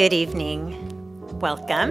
Good evening. Welcome.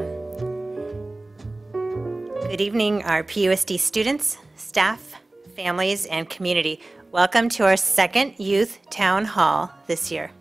Good evening, our PUSD students, staff, families, and community. Welcome to our second Youth Town Hall this year.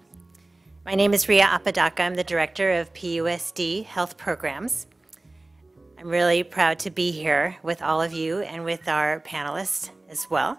My name is Ria Apodaca. I'm the Director of PUSD Health Programs. I'm really proud to be here with all of you and with our panelists as well.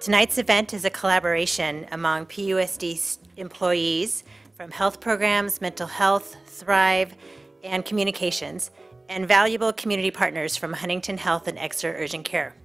Tonight's event is a collaboration among PUSD employees from health programs, mental health, Thrive, and communications, and valuable community partners from Huntington Health and Exer Urgent Care.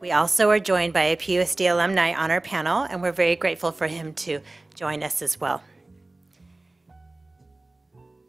We also are joined by a PUSD alumni on our panel, and we're very grateful for him to join us as well.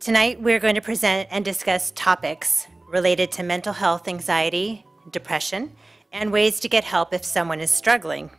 Tonight, we're going to present and discuss topics related to mental health, anxiety, depression, and ways to get help if someone is struggling.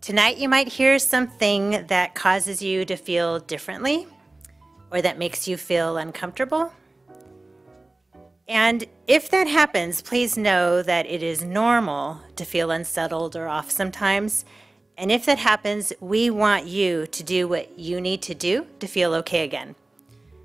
Tonight, you might hear something that causes you to feel differently or that makes you feel uncomfortable. And if that happens, please know that it is normal to feel unsettled or off sometimes. And if that happens, we want you to do what you need to do to feel okay again.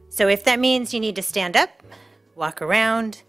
So if that means you need to stand up, walk around,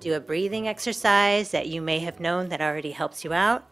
do a breathing exercise that you may have known that already helps you out,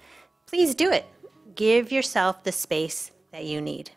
please do it. Give yourself the space that you need.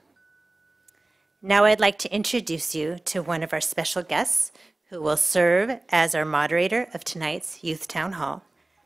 Now I'd like to introduce you to one of our special guests, who will serve as our moderator of tonight's Youth Town Hall,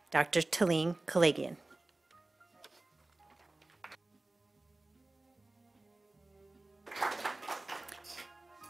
Dr. Talene Kalabian.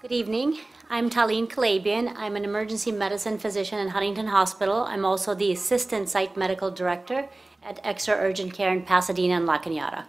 Good evening. I'm Talene Kalabian. I'm an emergency medicine physician in Huntington Hospital. I'm also the assistant site medical director at Exer Urgent Care in Pasadena and La Cañada.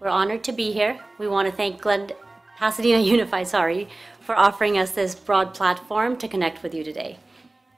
We're honored to be here. We want to thank Glen Pasadena Unified, sorry, for offering us this broad platform to connect with you today.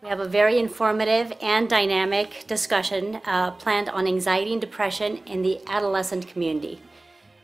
We have a very informative and dynamic discussion uh, planned on anxiety and depression in the adolescent community.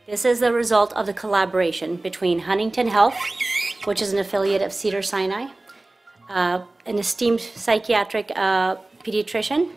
This is the result of the collaboration between Huntington Health, which is an affiliate of Cedar Sinai, uh, an esteemed psychiatric uh, pediatrician,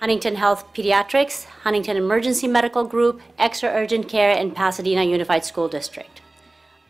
Huntington Health Pediatrics, Huntington Emergency Medical Group, Exer Urgent Care, and Pasadena Unified School District.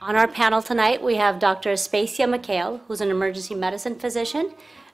On our panel tonight, we have Dr. Aspasia McHale, who's an emergency medicine physician,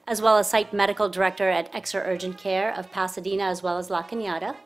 as well as site medical director at Exer Urgent Care of Pasadena, as well as La Cañada.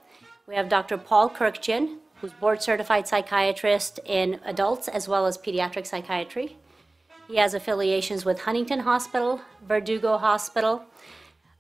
We have Dr. Paul Kurkjian, who's board certified psychiatrist in adults as well as pediatric psychiatry. He has affiliations with Huntington Hospital, Verdugo Hospital,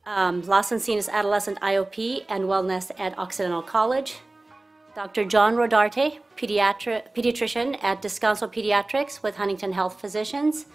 um, Las Encinas Adolescent IOP, and Wellness at Occidental College. Dr. John Rodarte, pediatri- pediatrician at Descanso Pediatrics with Huntington Health Physicians,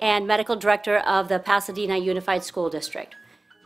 and medical director of the Pasadena Unified School District.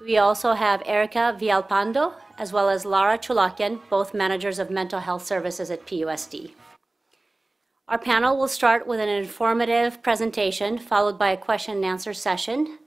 We also have Erica Villalpando, as well as Lara Chulakian, both managers of mental health services at PUSD. Our panel will start with an informative presentation, followed by a question and answer session.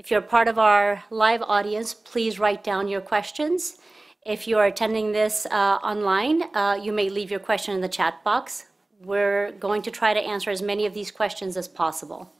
If you're part of our live audience, please write down your questions if you are attending this uh, online, uh, you may leave your question in the chat box. We're going to try to answer as many of these questions as possible.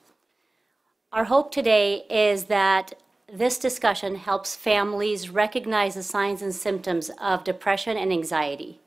Our hope today is that this discussion helps families recognize the signs and symptoms of depression and anxiety.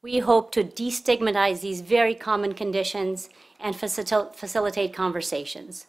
We hope to destigmatize these very common conditions and facil facilitate conversations.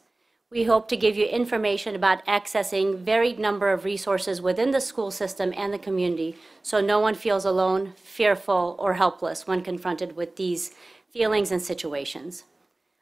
We hope to give you information about accessing varied number of resources within the school system and the community so no one feels alone, fearful, or helpless when confronted with these feelings and situations.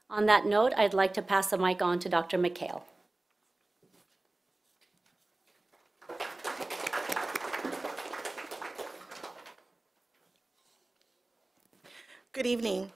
On that note, I'd like to pass the mic on to Dr. McHale. Good evening.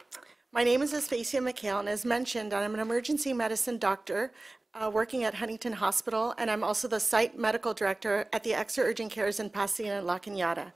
My name is Aspasia McHale, and as mentioned, I'm an emergency medicine doctor uh, working at Huntington Hospital, and I'm also the site medical director at the Exer Urgent Cares in Pasadena and La Cañada.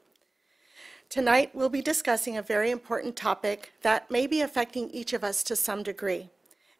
Tonight, we'll be discussing a very important topic that may be affecting each of us to some degree,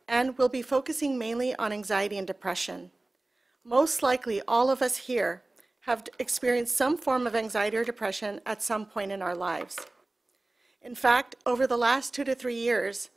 and we'll be focusing mainly on anxiety and depression. Most likely, all of us here have experienced some form of anxiety or depression at some point in our lives. In fact, over the last two to three years,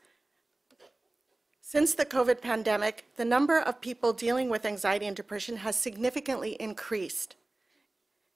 since the COVID pandemic, the number of people dealing with anxiety and depression has significantly increased.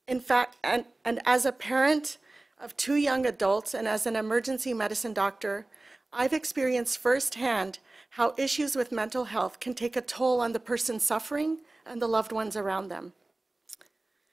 In fact, and, and as a parent of two young adults and as an emergency medicine doctor, I've experienced firsthand how issues with mental health can take a toll on the person suffering and the loved ones around them.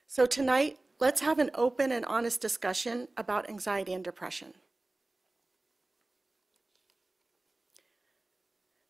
So tonight, let's have an open and honest discussion about anxiety and depression.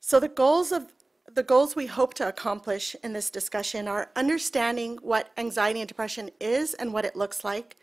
So the goals of the goals we hope to accomplish in this discussion are understanding what anxiety and depression is and what it looks like,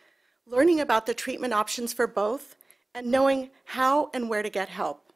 learning about the treatment options for both, and knowing how and where to get help.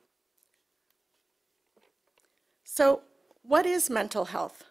So, what is mental health?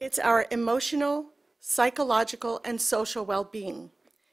It's our emotional, psychological, and social well being.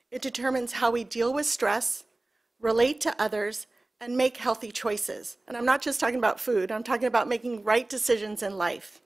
It determines how we deal with stress, relate to others, and make healthy choices. And I'm not just talking about food, I'm talking about making right decisions in life.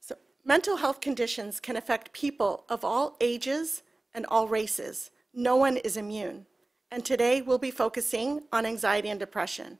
So, mental health conditions can affect people of all ages and all races. No one is immune. And today we'll be focusing on anxiety and depression,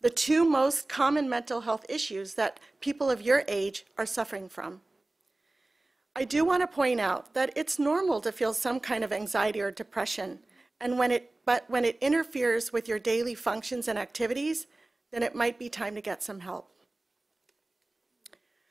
the two most common mental health issues that people of your age are suffering from. I do want to point out that it's normal to feel some kind of anxiety or depression, and when it, but when it interferes with your daily functions and activities, then it might be time to get some help.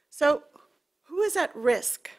So, who is at risk?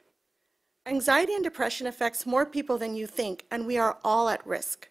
Anxiety and depression affects more people than you think, and we are all at risk.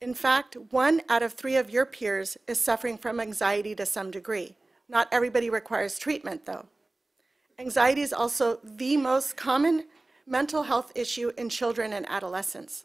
In fact, one out of three of your peers is suffering from anxiety to some degree. Not everybody requires treatment, though. Anxiety is also the most common mental health issue in children and adolescents.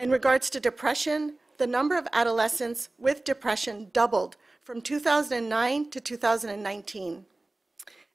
In regards to depression, the number of adolescents with depression doubled from 2009 to 2019.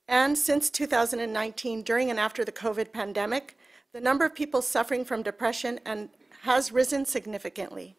And since 2019, during and after the COVID pandemic, the number of people suffering from depression and has risen significantly.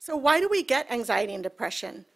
So why do we get anxiety and depression?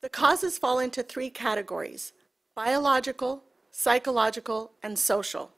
The causes fall into three categories, biological, psychological, and social.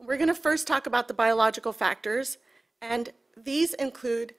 We're going to first talk about the biological factors, and these include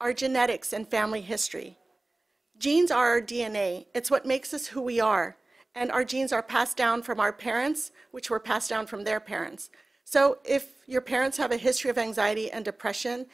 our genetics and family history. Genes are our DNA. It's what makes us who we are. And our genes are passed down from our parents, which were passed down from their parents. So if your parents have a history of anxiety and depression,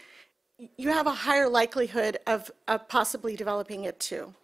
you have a higher likelihood of, of possibly developing it too.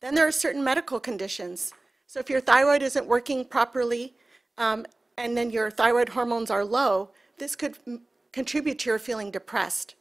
Then there are certain medical conditions. So if your thyroid isn't working properly um, and then your thyroid hormones are low, this could contribute to your feeling depressed.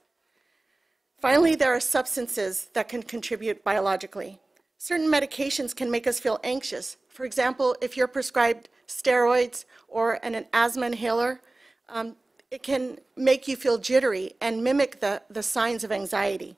Finally, there are substances that can contribute biologically. Certain medications can make us feel anxious. For example, if you're prescribed steroids or an, an asthma inhaler, um, it can make you feel jittery and mimic the, the signs of anxiety.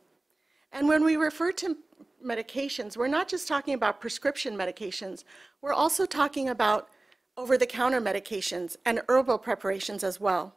And when we refer to medications, we're not just talking about prescription medications, we're also talking about over the counter medications and herbal preparations as well.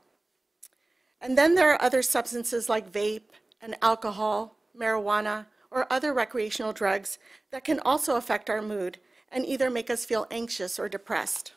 And then there are other substances like vape and alcohol, marijuana, or other recreational drugs that can also affect our mood and either make us feel anxious or depressed.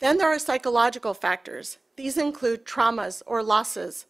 Then there are psychological factors. These include traumas or losses.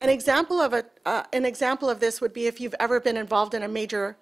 An example of, a, uh, an example of this would be if you've ever been involved in a major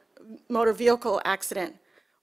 motor vehicle accident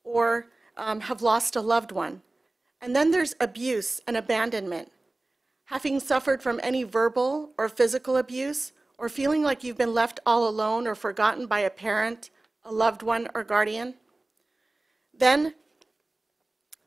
or um, have lost a loved one. And then there's abuse and abandonment having suffered from any verbal or physical abuse, or feeling like you've been left all alone or forgotten by a parent, a loved one, or guardian. Then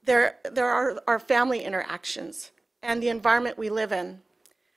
there, there are our family interactions and the environment we live in.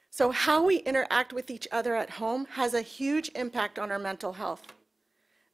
So, how we interact with each other at home has a huge impact on our mental health.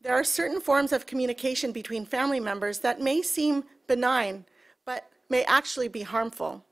There are certain forms of communication between family members that may seem benign, but may actually be harmful.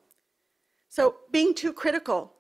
So being too critical,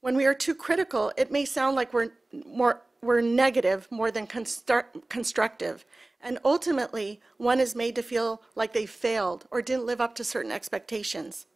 when we are too critical, it may sound like we're more we're negative more than constru- constructive. And ultimately, one is made to feel like they failed or didn't live up to certain expectations.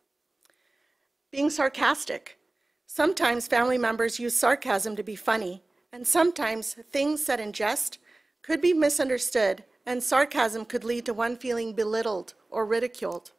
Being sarcastic. Sometimes family members use sarcasm to be funny, and sometimes things said in jest could be misunderstood, and sarcasm could lead to one feeling belittled or ridiculed.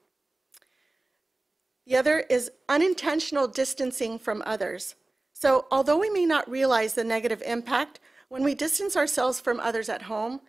The other is unintentional distancing from others. So, although we may not realize the negative impact, when we distance ourselves from others at home,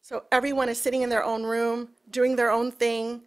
so everyone is sitting in their own room, doing their own thing,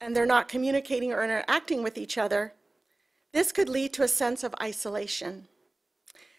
and they're not communicating or interacting with each other, this could lead to a sense of isolation.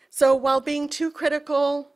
So, while being too critical,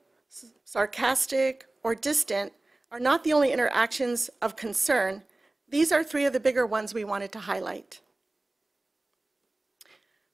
sarcastic, or distant are not the only interactions of concern. These are three of the bigger ones we wanted to highlight.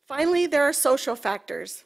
Finally, there are social factors.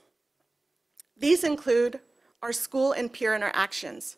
These include our school and peer interactions,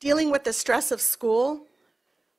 dealing with the stress of school,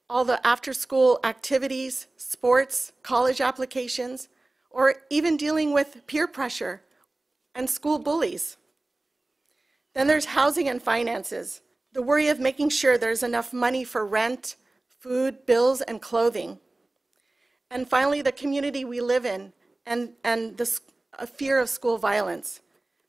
all the after-school activities, sports, college applications, or even dealing with peer pressure and school bullies. Then there's housing and finances, the worry of making sure there's enough money for rent, food, bills, and clothing. And finally, the community we live in and, and the fear of school violence.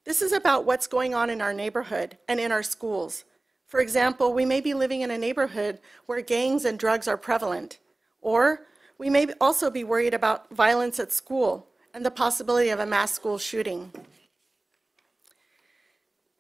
This is about what's going on in our neighborhood and in our schools. For example, we may be living in a neighborhood where gangs and drugs are prevalent, or we may also be worried about violence at school and the possibility of a mass school shooting.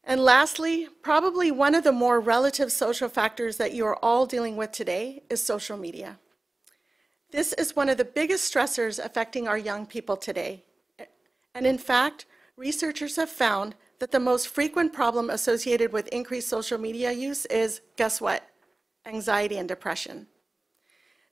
And lastly, probably one of the more relative social factors that you are all dealing with today is social media. This is one of the biggest stressors affecting our young people today. And in fact, researchers have found that the most frequent problem associated with increased social media use is, guess what? Anxiety and depression.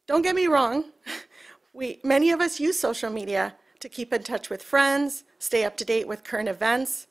Don't get me wrong, we, many of us use social media to keep in touch with friends, stay up to date with current events.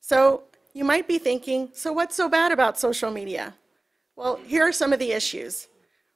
So you might be thinking, so what's so bad about social media? Well, here are some of the issues.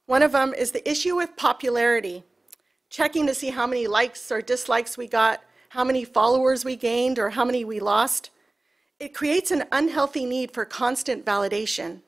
One of them is the issue with popularity, checking to see how many likes or dislikes we got, how many followers we gained, or how many we lost. It creates an unhealthy need for constant validation.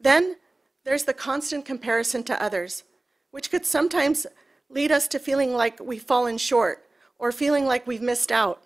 Then there's the constant comparison to others, which could sometimes lead us to feeling like we've fallen short or feeling like we've missed out.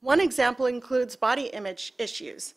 One example includes body image issues.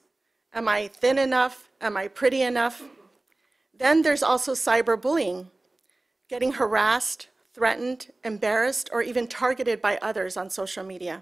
Am I thin enough? Am I pretty enough? Then there's also cyberbullying, getting harassed, threatened, embarrassed, or even targeted by others on social media.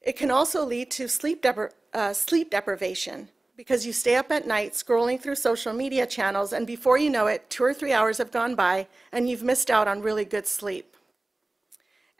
It can also lead to sleep, depri uh, sleep deprivation because you stay up at night scrolling through social media channels, and before you know it, two or three hours have gone by, and you've missed out on really good sleep.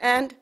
And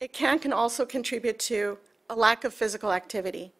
it can, can also contribute to a lack of physical activity.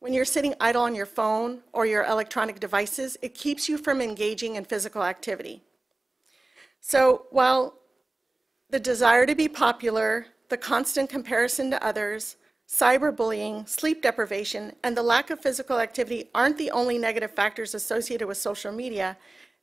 When you're sitting idle on your phone or your electronic devices, it keeps you from engaging in physical activity. So while the desire to be popular, the constant comparison to others, cyberbullying, sleep deprivation, and the lack of physical activity aren't the only negative factors associated with social media,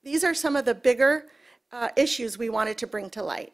these are some of the bigger uh, issues we wanted to bring to light.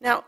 Now,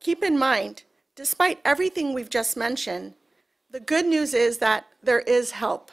keep in mind, despite everything we've just mentioned, the good news is that there is help.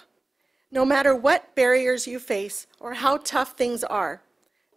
No matter what barriers you face or how tough things are,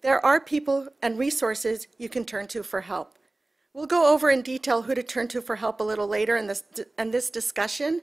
there are people and resources you can turn to for help. We'll go over in detail who to turn to for help a little later in this, in this discussion,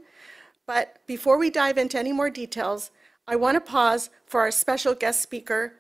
but before we dive into any more details, I want to pause for our special guest speaker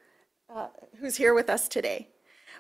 uh, who's here with us today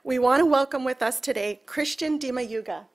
we want to welcome with us today Christian Dimayuga.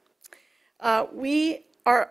Uh, we are,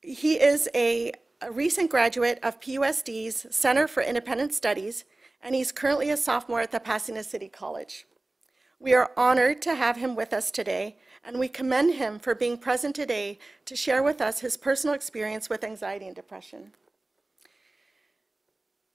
he is a, a recent graduate of PUSD's Center for Independent Studies, and he's currently a sophomore at the Pasadena City College. We are honored to have him with us today, and we commend him for being present today to share with us his personal experience with anxiety and depression.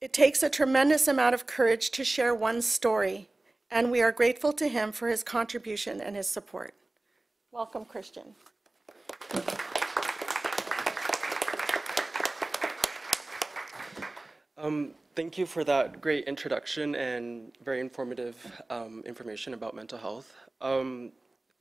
It takes a tremendous amount of courage to share one's story and we are grateful to him for his contribution and his support. Welcome, Christian. Um, thank you for that great introduction and very informative um, information about mental health. Um,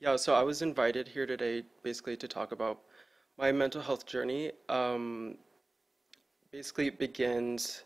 yeah, so I was invited here today basically to talk about my mental health journey. Um, basically, it begins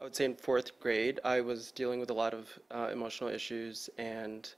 I would say in fourth grade, I was dealing with a lot of uh, emotional issues, and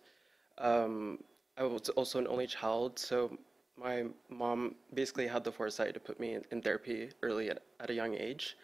um, I was also an only child, so my mom basically had the foresight to put me in, in therapy early at, at, a young age.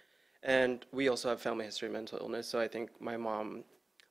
And we also have family history of mental illness, so I think my mom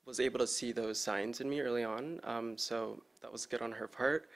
was able to see those signs in me early on, um, so that was good on her part.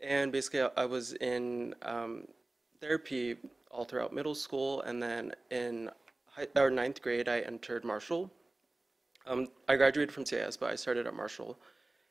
And basically, I, I was in um, therapy all throughout middle school, and then in or ninth grade, I entered Marshall. Um, I graduated from CIS, but I started at Marshall.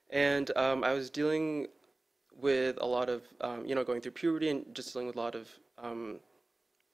And um, I was dealing with a lot of, um, you know, going through puberty and just dealing with a lot of um,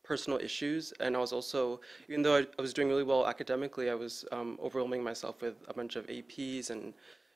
personal issues, and I was also, even though I, I was doing really well academically, I was um, overwhelming myself with a bunch of APs and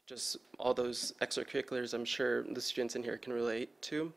just all those extracurriculars. I'm sure the students in here can relate to,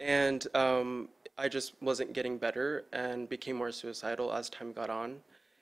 and um, I just wasn't getting better and became more suicidal as time got on,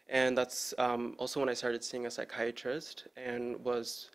and that's um, also when I started seeing a psychiatrist and was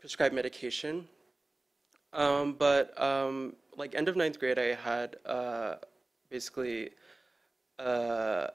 prescribed medication. Um, but um, like end of ninth grade, I had uh, basically uh,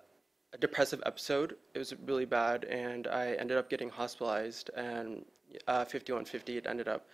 a depressive episode. It was really bad, and I ended up getting hospitalized. And uh, 5150, it ended up,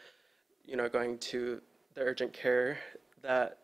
you know, going to the urgent care that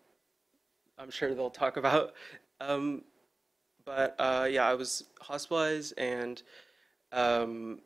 I'm sure they'll talk about. Um, but uh, yeah, I was hospitalized, and um,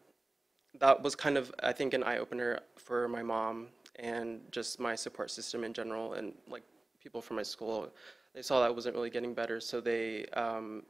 that was kind of, I think, an eye opener for my mom and just my support system in general, and like people from my school. They saw that wasn't really getting better, so they, um,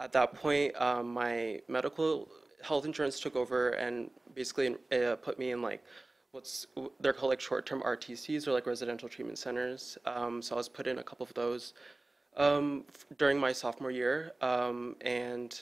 at that point, um, my medical health insurance took over and basically uh, put me in like what's they're called like short-term RTCs or like residential treatment centers. Um, so I was put in a couple of those um, during my sophomore year, um, and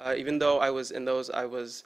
uh, even though I was in those, I was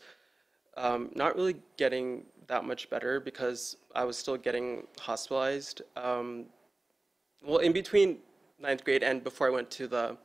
um, not really getting that much better because I was still getting hospitalized. Um, well, in between ninth grade and before I went to the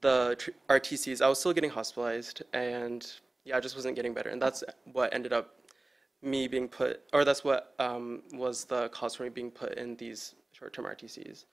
the RTCs, I was still getting hospitalized, and yeah, I just wasn't getting better, and that's what ended up me being put, or that's what um, was the cause for me being put in these short-term RTCs,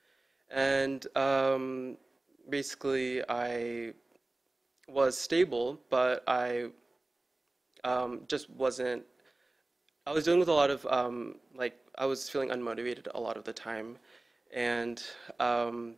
and um, basically I was stable, but I um, just wasn't. I was dealing with a lot of um, like I was feeling unmotivated a lot of the time, and um,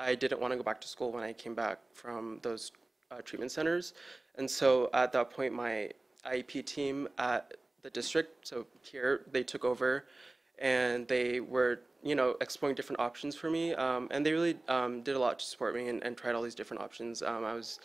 I didn't want to go back to school when I came back from those uh, treatment centers, and so at that point, my IEP team at the district, so here, they took over, and they were you know exploring different options for me, um, and they really um, did a lot to support me and, and tried all these different options. Um, I was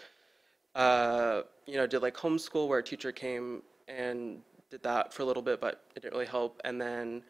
uh, you know, did like homeschool where a teacher came and did that for a little bit, but it didn't really help. And then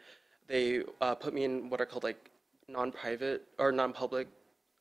they uh, put me in what are called like non-private or non-public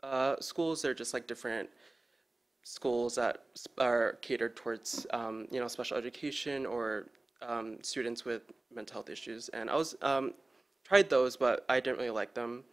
uh, schools. They're just like different schools that are catered towards, um, you know, special education or um, students with mental health issues. And I was um, tried those, but I didn't really like them.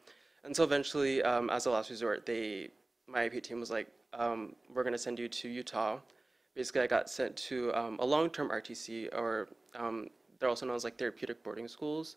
And so eventually, um, as a last resort, they my IEP team was like, um, "We're going to send you to Utah." Basically, I got sent to um, a long-term RTC, or um, they're also known as like therapeutic boarding schools.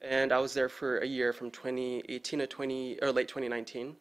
And I was there for a year, from 2018 to 20 or late 2019.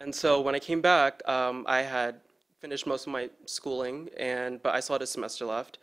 And so when I came back, um, I had finished most of my schooling, and but I still had a semester left.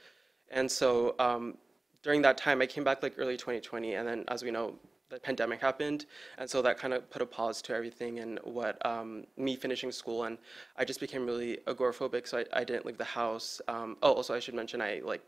And so um, during that time, I came back like early 2020, and then as we know, the pandemic happened, and so that kind of put a pause to everything and what um, me finishing school, and I just became really agoraphobic, so I, I didn't leave the house. Um, oh, also I should mention I like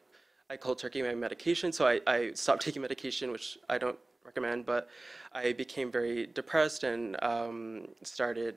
I cold turkey my medication, so I, I stopped taking medication, which I don't recommend, but I became very depressed and um, started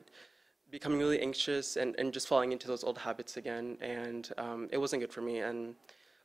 becoming really anxious and, and just falling into those old habits again, and um, it wasn't good for me. And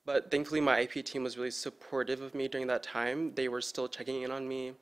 but thankfully, my IEP team was really supportive of me during that time. They were still checking in on me,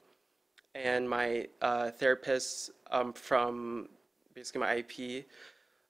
and my uh, therapist um, from basically my IEP,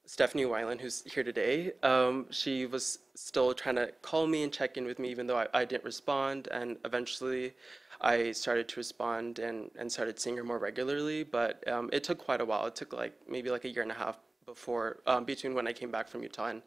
Stephanie Weiland, who's here today, um, she was still trying to call me and check in with me, even though I, I didn't respond. And eventually, I started to respond and, and started seeing her more regularly. But um, it took quite a while. It took like maybe like a year and a half before, um, between when I came back from Utah and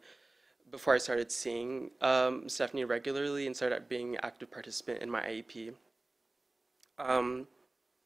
before I started seeing um, Stephanie regularly and started being an active participant in my IEP.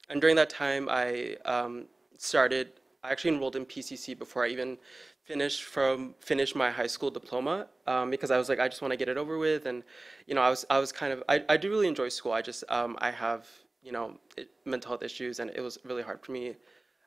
And during that time, I um, started. I actually enrolled in PCC before I even finished from finished my high school diploma um, because I was like, I just want to get it over with, and you know, I was I was kind of I, I do really enjoy school. I just um, I have you know it, mental health issues, and it was really hard for me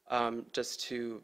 um, just to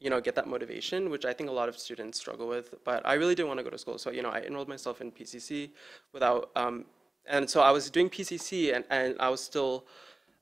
you know get that motivation, which I think a lot of students struggle with. But I really didn't want to go to school, so you know, I enrolled myself in PCC without. Um, and so I was doing PCC, and, and I was still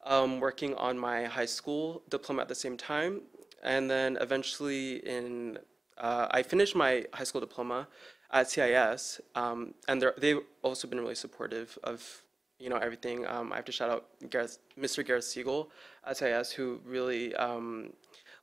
um, working on my high school diploma at the same time. And then eventually, in uh, I finished my high school diploma at CIS, um, and they've also been really supportive of you know everything. Um, I have to shout out Gareth, Mr. Gareth Siegel at CIS, who really um,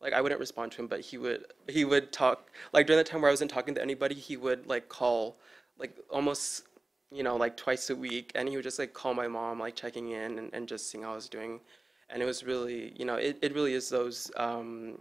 like I wouldn't respond to him, but he would he would talk like during the time where I wasn't talking to anybody, he would like call like almost you know like twice a week, and he would just like call my mom like checking in and, and just seeing how I was doing, and it was really you know it, it really is those um,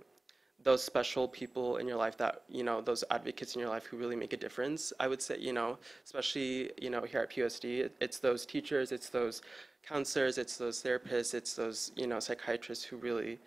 those special people in your life that you know those advocates in your life who really make a difference i would say you know especially you know here at pusd it's those teachers it's those counselors it's those therapists it's those you know psychiatrists who really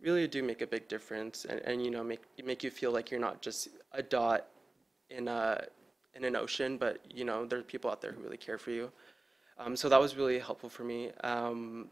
really do make a big difference and, and you know make make you feel like you're not just a dot in a in an ocean but you know there are people out there who really care for you. Um, so that was really helpful for me. Um,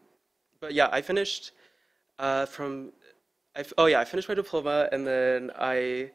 but yeah i finished uh, from I f- oh yeah, I finished my diploma and then I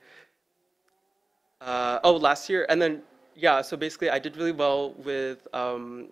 uh, oh last year. And then yeah, so basically I did really well with um,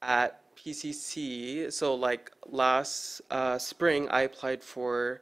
at PCC. So like last uh, spring, I applied for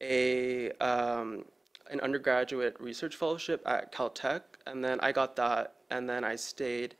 a um, an undergraduate research fellowship at Caltech, and then I got that, and then I stayed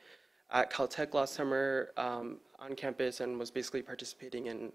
at Caltech last summer um, on campus and was basically participating in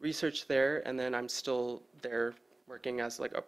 research there, and then I'm still there working as like a,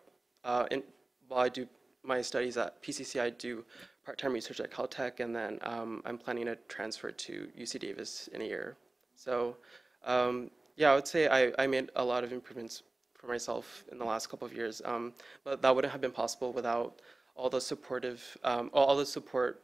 uh, in, while I do my studies at PCC, I do part-time research at Caltech, and then um, I'm planning to transfer to UC Davis in a year. So um, yeah, I would say I, I made a lot of improvements for myself in the last couple of years, um, but that wouldn't have been possible without all the supportive, um, all the support,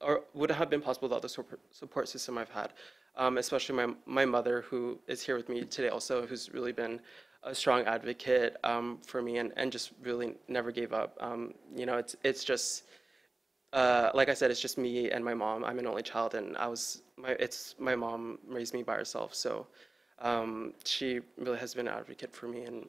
or wouldn't have been possible without the support, support system I've had um, especially my, my mother, who is here with me today also, who's really been a strong advocate um, for me and, and just really never gave up. Um, you know, it's, it's just, uh, like I said, it's just me and my mom. I'm an only child, and I was, my, it's, my mom raised me by herself, so um, she really has been an advocate for me, and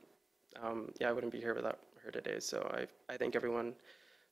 um, yeah, I wouldn't be here without her today. So I, I thank everyone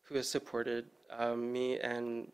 who has supported um, me, and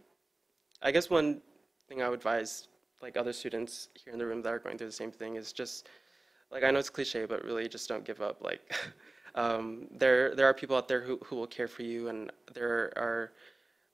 I guess one thing I would advise like other students here in the room that are going through the same thing is just like I know it's cliche, but really just don't give up. Like um, there there are people out there who who will care for you, and there are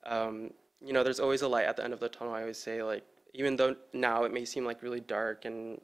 um, you know there's always a light at the end of the tunnel. I always say like even though now it may seem like really dark and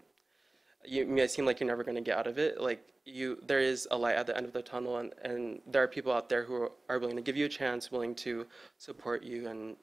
you may seem like you're never going to get out of it like you there is a light at the end of the tunnel and, and there are people out there who are willing to give you a chance willing to support you and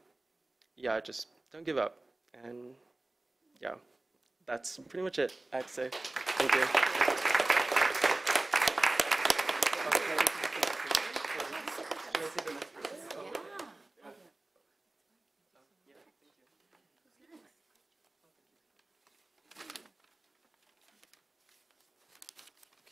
yeah just don't give up and yeah, that's pretty much it, I'd say. Thank you.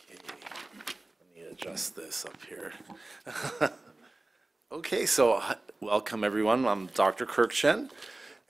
Okay, let me this up here. Okay, so welcome everyone. I'm Dr. Kirk Chen,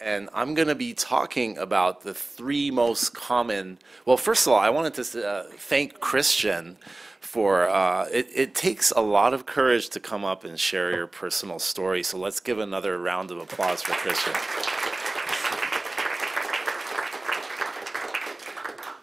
and I'm going to be talking about the three most common. Well, first of all, I wanted to uh, thank Christian for. Uh, it, it takes a lot of courage to come up and share your personal story. So let's give another round of applause for Christian.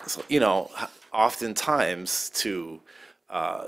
So, you know, oftentimes to uh,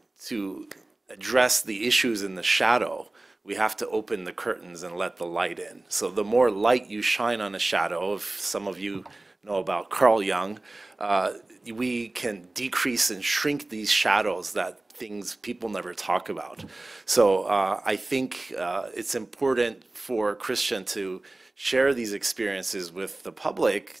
to address the issues in the shadow, we have to open the curtains and let the light in. So the more light you shine on a shadow, if some of you know about Carl Jung, uh, we can decrease and shrink these shadows that things people never talk about. So uh, I think uh, it's important for Christian to share these experiences with the public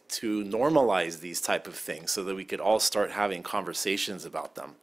to normalize these type of things so that we could all start having conversations about them.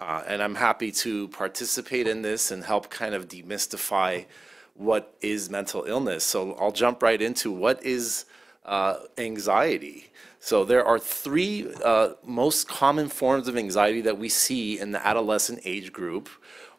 Uh, and I'm happy to participate in this and help kind of demystify what is mental illness. So I'll jump right into what is uh, anxiety. So there are three uh, most common forms of anxiety that we see in the adolescent age group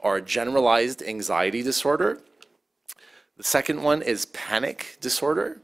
are generalized anxiety disorder. The second one is panic disorder.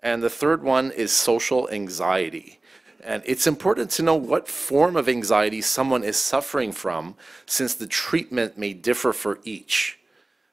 And the third one is social anxiety. And it's important to know what form of anxiety someone is suffering from, since the treatment may differ for each.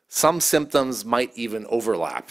Some symptoms might even overlap.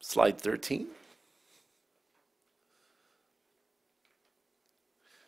Slide 13.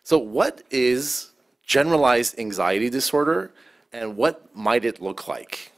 So, what is generalized anxiety disorder and what might it look like?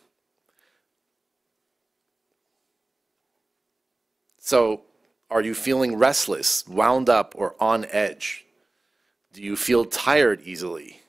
So, are you feeling restless, wound up, or on edge? Do you feel tired easily?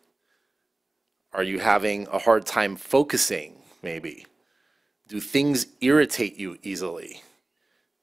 Are you having a hard time focusing, maybe? Do things irritate you easily?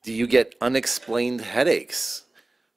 Do you get unexplained headaches,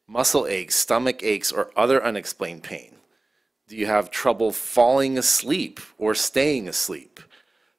muscle aches, stomach aches, or other unexplained pain? Do you have trouble falling asleep or staying asleep?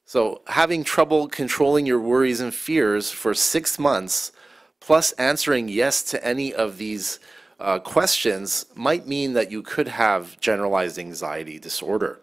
So, having trouble controlling your worries and fears for six months, plus answering yes to any of these uh, questions, might mean that you could have generalized anxiety disorder.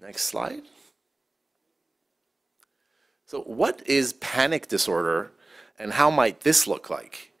Next slide. So, what is panic disorder and how might this look like?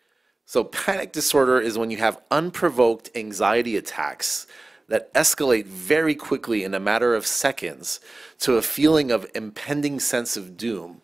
So, panic disorder is when you have unprovoked anxiety attacks that escalate very quickly in a matter of seconds to a feeling of impending sense of doom.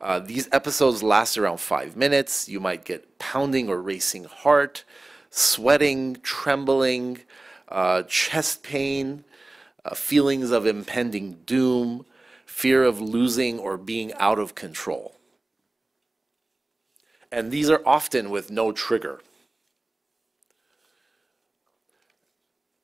Uh, these episodes last around five minutes. You might get pounding or racing heart, sweating, trembling, uh, chest pain, uh, feelings of impending doom, fear of losing or being out of control. And these are often with no trigger.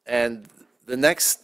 And the next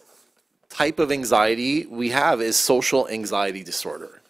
type of anxiety we have is social anxiety disorder.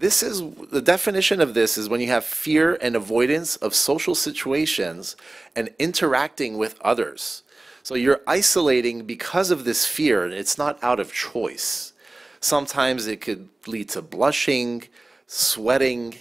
This is the definition of this is when you have fear and avoidance of social situations and interacting with others. So you're isolating because of this fear, and it's not out of choice. Sometimes it could lead to blushing, sweating,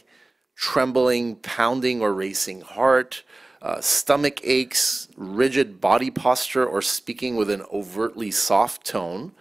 trembling, pounding or racing heart, uh, stomach aches, rigid body posture, or speaking with an overtly soft tone,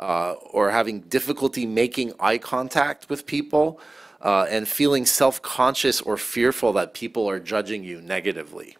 uh, or having difficulty making eye contact with people, uh, and feeling self conscious or fearful that people are judging you negatively.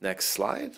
Next slide.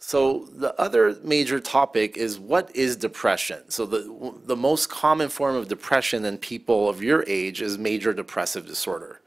So the other major topic is what is depression? So the, the most common form of depression in people of your age is major depressive disorder.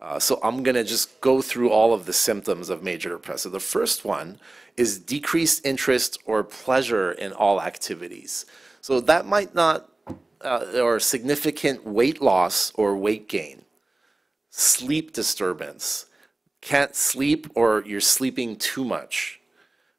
Uh, so I'm going to just go through all of the symptoms of major depressive. The first one is decreased interest or pleasure in all activities. So that might not, uh, or significant weight loss or weight gain, sleep disturbance, can't sleep or you're sleeping too much,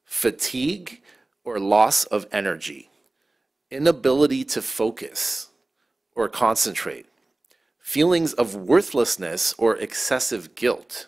fatigue or loss of energy, inability to focus or concentrate, feelings of worthlessness or excessive guilt,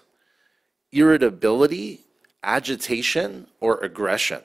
irritability, agitation, or aggression.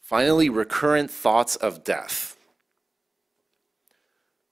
Finally, recurrent thoughts of death.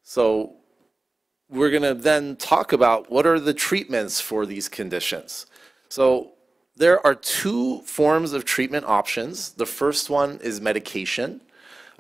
So, we're going to then talk about what are the treatments for these conditions. So, there are two forms of treatment options. The first one is medication,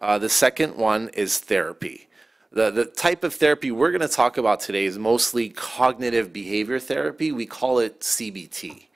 uh, the second one is therapy. The, the type of therapy we're going to talk about today is mostly cognitive behavior therapy. We call it CBT.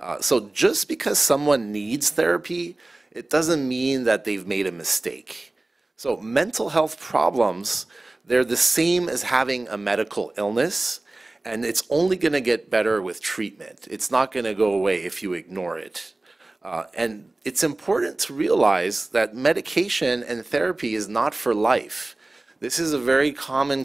Uh, so just because someone needs therapy, it doesn't mean that they've made a mistake. So mental health problems, they're the same as having a medical illness, and it's only going to get better with treatment. It's not going to go away if you ignore it. Uh, and it's important to realize that medication and therapy is not for life. This is a very common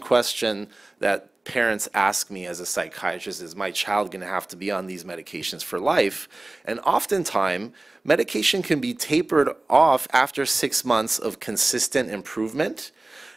question that parents ask me as a psychiatrist is my child going to have to be on these medications for life? And oftentimes medication can be tapered off after six months of consistent improvement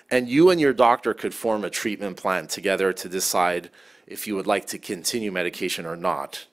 and you and your doctor could form a treatment plan together to decide if you would like to continue medication or not.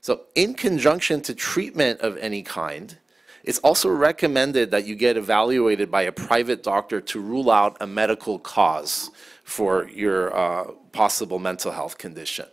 So in conjunction to treatment of any kind it's also recommended that you get evaluated by a private doctor to rule out a medical cause for your uh, possible mental health condition.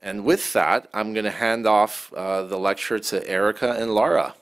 And with that, I'm going to hand off uh, the lecture to Erica and Laura.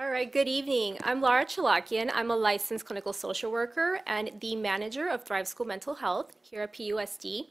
All right, good evening. I'm Laura Chalakian. I'm a licensed clinical social worker and the manager of Thrive School Mental Health here at PUSD.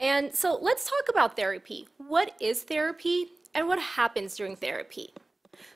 And so let's talk about therapy. What is therapy and what happens during therapy?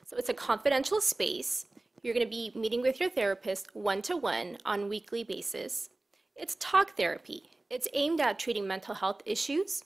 So it's a confidential space. You're going to be meeting with your therapist one to one on weekly basis. It's talk therapy. It's aimed at treating mental health issues.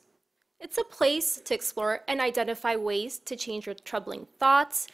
It's a place to explore and identify ways to change your troubling thoughts,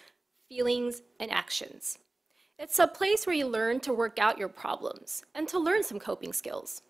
feelings, and actions. It's a place where you learn to work out your problems and to learn some coping skills.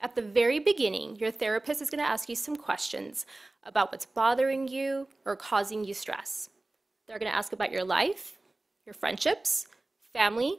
At the very beginning, your therapist is going to ask you some questions about what's bothering you or causing you stress. They're going to ask about your life, your friendships, family,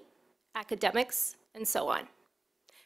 academics, and so on.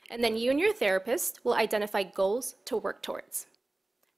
And then you and your therapist will identify goals to work towards.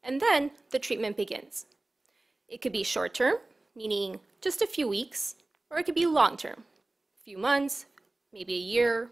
And then the treatment begins. It could be short term, meaning just a few weeks, or it could be long term, a few months, maybe a year.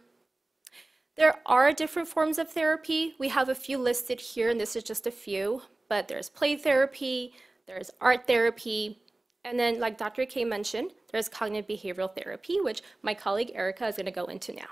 There are different forms of therapy. We have a few listed here, and this is just a few, but there's play therapy, there's art therapy, and then, like Dr. K mentioned, there's cognitive behavioral therapy, which my colleague Erica is going to go into now.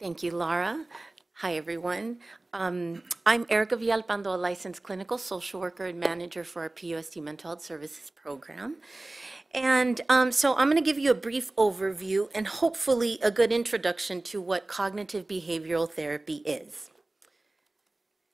Thank you, Laura. Hi, everyone. Um, I'm Erica Villalpando, a licensed clinical social worker and manager for our PUSD Mental Health Services program. And um, so I'm going to give you a brief overview and hopefully a good introduction to what cognitive behavioral therapy is.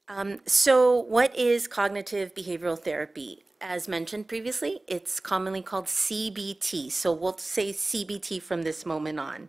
Um, so what is cognitive behavioral therapy? As mentioned previously, it's commonly called CBT. So we'll say CBT from this moment on.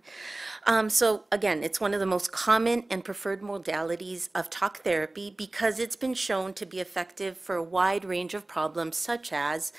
Um, so again, it's one of the most common and preferred modalities of talk therapy because it's been shown to be effective for a wide range of problems such as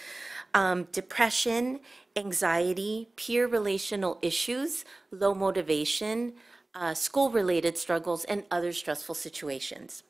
um, depression, anxiety, peer relational issues, low motivation, uh, school-related struggles, and other stressful situations.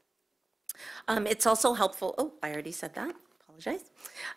Um, it's also helpful, oh, I already said that, apologize.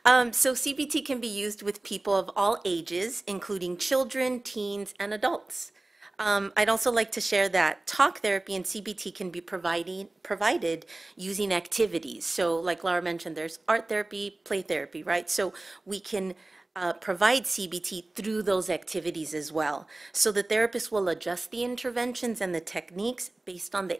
Um, so CBT can be used with people of all ages, including children, teens, and adults. Um, I'd also like to share that talk therapy and CBT can be providing, provided using activities. So like Laura mentioned, there's art therapy, play therapy, right? So we can uh, provide CBT through those activities as well. So the therapist will adjust the interventions and the techniques based on the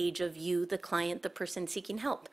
age of you, the client, the person seeking help.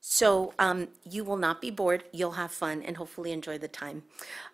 So um, you will not be bored, you'll have fun, and hopefully enjoy the time.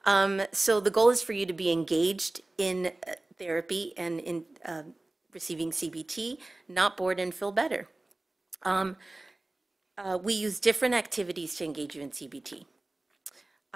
Um, so the goal is for you to be engaged in uh, therapy and in uh, receiving CBT, not bored and feel better. Um, uh, we use different activities to engage you in CBT.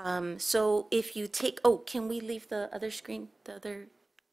Um, so if you take, oh, can we leave the other screen, the other,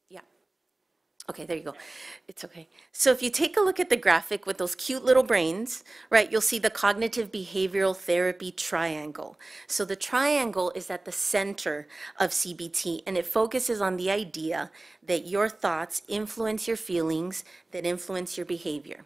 yeah. Okay, there you go. It's okay. So if you take a look at the graphic with those cute little brains, right, you'll see the cognitive behavioral therapy triangle. So the triangle is at the center of CBT and it focuses on the idea that your thoughts influence your feelings that influence your behavior,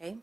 okay?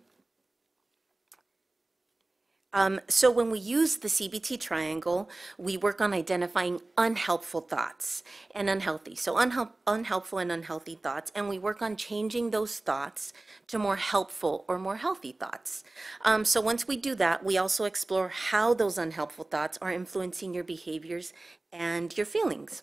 Um, so when we use the CBT triangle, we work on identifying unhelpful thoughts and unhealthy. So unhelp, unhelpful and unhealthy thoughts, and we work on changing those thoughts to more helpful or more healthy thoughts. Um, so once we do that, we also explore how those unhelpful thoughts are influencing your behaviors and your feelings.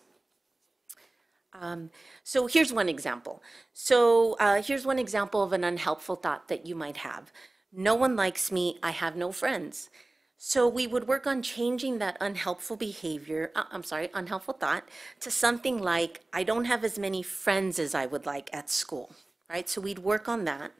Um, so here's one example. So uh, here's one example of an unhelpful thought that you might have. No one likes me, I have no friends. So we would work on changing that unhelpful behavior, uh, I'm sorry, unhelpful thought, to something like, I don't have as many friends as I would like at school, right? So we'd work on that.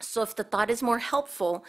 So if the thought is more helpful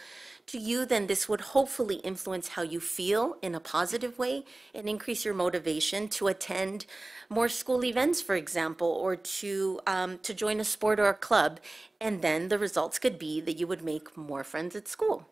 to you, then this would hopefully influence how you feel in a positive way and increase your motivation to attend more school events, for example, or to, um, to join a sport or a club. And then the results could be that you would make more friends at school.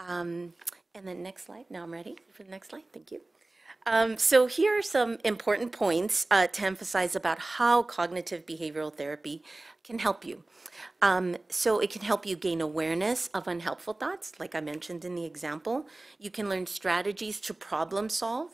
Um, and then next slide. Now I'm ready for the next slide. Thank you. Um, so here are some important points uh, to emphasize about how cognitive behavioral therapy can help you. Um, so it can help you gain awareness of unhelpful thoughts, like I mentioned in the example. You can learn strategies to problem solve.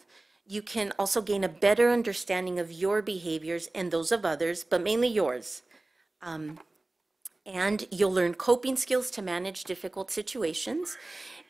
You can also gain a better understanding of your behaviors and those of others, but mainly yours. Um, and you'll learn coping skills to manage difficult situations.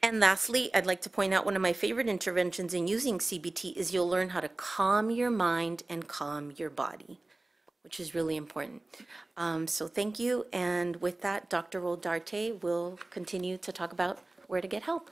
And lastly, I'd like to point out one of my favorite interventions in using CBT is you'll learn how to calm your mind and calm your body, which is really important. Um, so thank you. And with that, Dr. Rodarte will continue to talk about where to get help.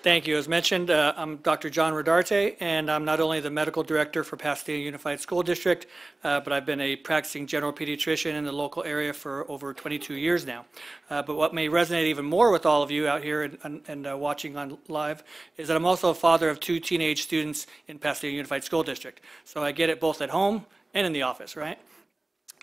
Thank you. As mentioned, uh, I'm Dr. John Rodarte, and I'm not only the medical director for Pasadena Unified School District, uh, but I've been a practicing general pediatrician in the local area for over 22 years now. Uh, But what may resonate even more with all of you out here and- and uh, watching on live is that I'm also a father of two teenage students in Pasadena Unified School District. So I get it both at home and in the office, right?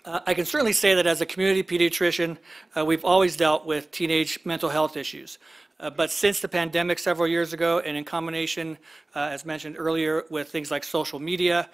Uh, I can certainly say that as a community pediatrician, uh, we've always dealt with teenage mental health issues. Uh, But since the pandemic several years ago, and in combination, uh, as mentioned earlier, with things like social media,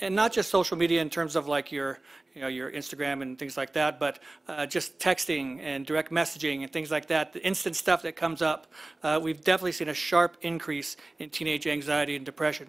and not just social media in terms of like your, you know, your Instagram and things like that, but uh, just texting and direct messaging and things like that, the instant stuff that comes up, uh, we've definitely seen a sharp increase in teenage anxiety and depression.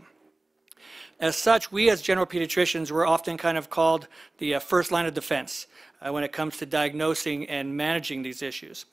As such, we as general pediatricians, we're often kind of called the uh, first line of defense when it comes to diagnosing and managing these issues.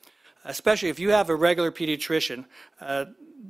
Especially if you have a regular pediatrician uh,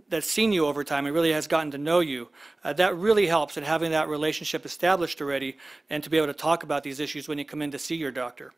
that's seen you over time and really has gotten to know you, uh, that really helps in having that relationship established already and to be able to talk about these issues when you come in to see your doctor.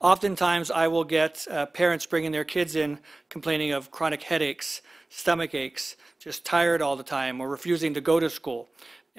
Oftentimes, I will get uh, parents bringing their kids in complaining of chronic headaches, stomach aches, just tired all the time, or refusing to go to school.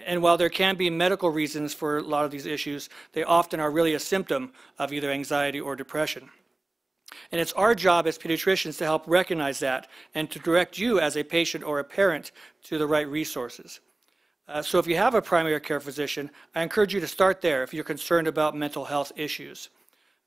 And while there can be medical reasons for a lot of these issues, they often are really a symptom of either anxiety or depression. And it's our job as pediatricians to help recognize that and to direct you as a patient or a parent to the right resources. Uh, so if you have a primary care physician, I encourage you to start there if you're concerned about mental health issues.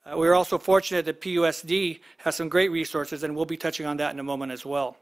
Uh, we're also fortunate that PUSD has some great resources, and we'll be touching on that in a moment as well.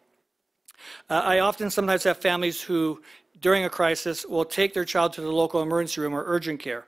Uh, I often sometimes have families who, during a crisis, will take their child to the local emergency room or urgent care.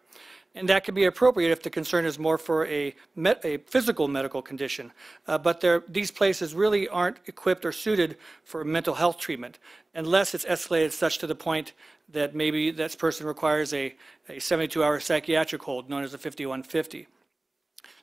And that can be appropriate if the concern is more for a, met, a physical medical condition. Uh, but these places really aren't equipped or suited for mental health treatment unless it's escalated such to the point that maybe this person requires a, a 72 hour psychiatric hold known as a 5150.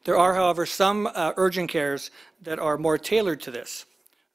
There are, however, some uh, urgent cares that are more tailored to this,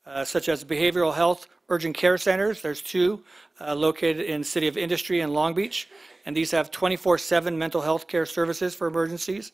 uh, such as behavioral health urgent care centers. There's two uh, located in City of Industry and Long Beach, and these have 24-7 mental health care services for emergencies.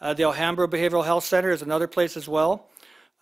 Uh, the Alhambra Behavioral Health Center is another place as well.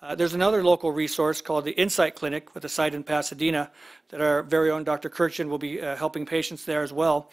Uh, there's another local resource called the Insight Clinic with a site in Pasadena that our very own Dr. Kirchen will be uh, helping patients there as well.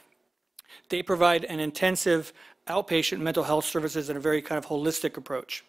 They provide an intensive outpatient mental health services in a very kind of holistic approach.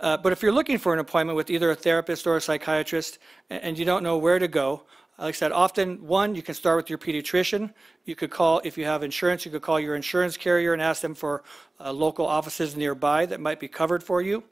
Uh, but if you're looking for an appointment with either a therapist or a psychiatrist and, and you don't know where to go, like I said, often, one, you can start with your pediatrician. You could call, if you have insurance, you could call your insurance carrier and ask them for uh, local offices nearby that might be covered for you.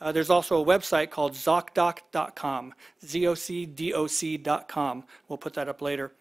Uh, there's also a website called zocdoc.com, Z-O-C-D-O-C.com. We'll put that up later.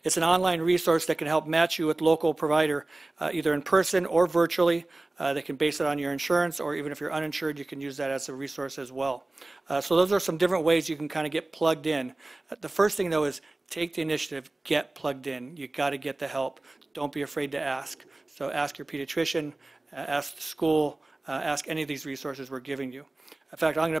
It's an online resource that can help match you with local provider, uh, either in person or virtually. Uh, they can base it on your insurance, or even if you're uninsured, you can use that as a resource as well. Uh, so those are some different ways you can kind of get plugged in. Uh, the first thing, though, is take the initiative, get plugged in. You got to get the help. Don't be afraid to ask. So ask your pediatrician, uh, ask the school, uh, ask any of these resources we're giving you. In fact, I'm going to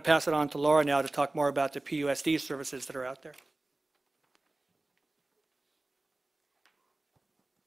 pass it on to Laura now to talk more about the PUSD services that are out there.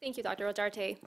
Thank you, Dr. Rodarte.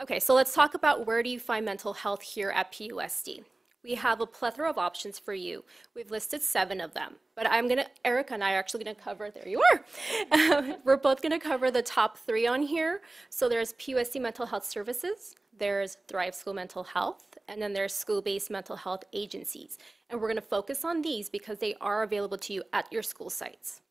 Okay, so let's talk about where do you find mental health here at PUSD. We have a plethora of options for you. We've listed seven of them, but I'm gonna, Erica and I are actually gonna cover, there you are. We're both gonna cover the top three on here. So there's PUSD Mental Health Services, there's Thrive School Mental Health, and then there's school-based mental health agencies. And we're gonna focus on these because they are available to you at your school sites.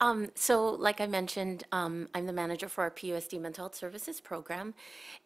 Um, so, like I mentioned, um, I'm the manager for our PUSD Mental Health Services program.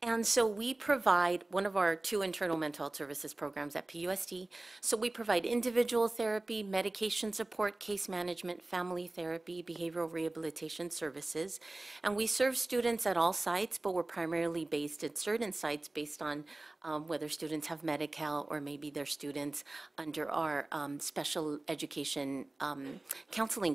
And so we provide one of our two internal mental health services programs at PUSD. So we provide individual therapy, medication support, case management, family therapy, behavioral rehabilitation services. And we serve students at all sites, but we're primarily based at certain sites based on um, whether students have Medi-Cal or maybe they're students under our um, special education um, counseling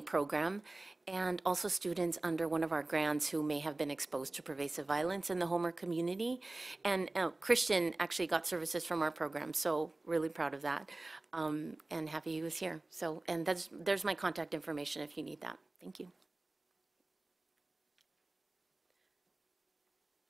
program and also students under one of our grants who may have been exposed to pervasive violence in the home or community. And uh, Christian actually got services from our program, so really proud of that. Um, and happy he was here. So, and that's, there's my contact information if you need that. Thank you.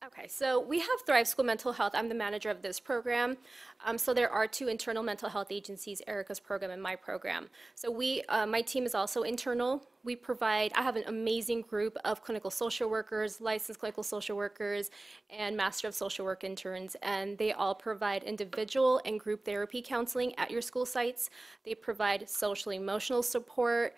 Okay, so we have Thrive School Mental Health. I'm the manager of this program. Um, so there are two internal mental health agencies, Erica's program and my program. So we, uh, my team is also internal. We provide, I have an amazing group of clinical social workers, licensed clinical social workers, and Master of Social Work interns, and they all provide individual and group therapy counseling at your school sites. They provide social emotional support.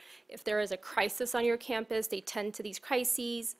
If there is a crisis on your campus, they tend to these crises.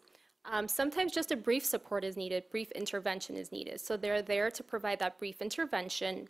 Um, sometimes just a brief support is needed, brief intervention is needed. So they're there to provide that brief intervention.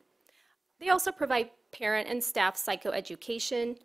They also provide parent and staff psychoeducation,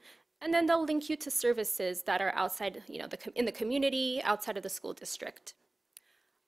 and then they'll link you to services that are outside, you know, the, in the community, outside of the school district.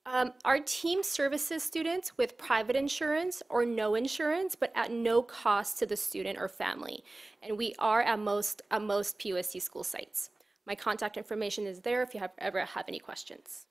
Um, our team services students with private insurance or no insurance, but at no cost to the student or family. And we are at most, at most PUSD school sites. My contact information is there if you have, ever have any questions.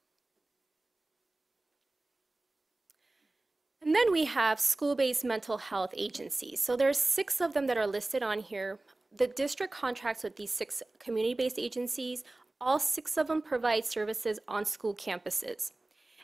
And then we have school-based mental health agencies. So there's six of them that are listed on here. The district contracts with these six community-based agencies. All six of them provide services on school campuses.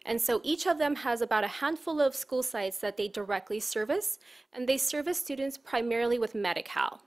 And so each of them has about a handful of school sites that they directly service, and they service students primarily with Medi-Cal.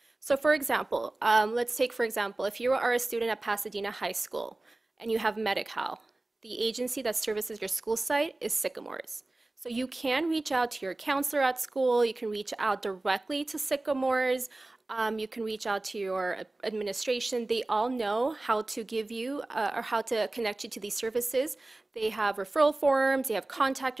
So for example, um, let's take for example, if you are a student at Pasadena High School and you have Medi-Cal, the agency that services your school site is Sycamores. So you can reach out to your counselor at school, you can reach out directly to Sycamores, um, you can reach out to your administration. They all know how to give you uh, or how to connect you to these services. They have referral forms, they have contact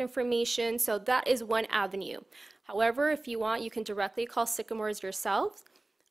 information, so that is one avenue. However, if you want, you can directly call Sycamores yourself.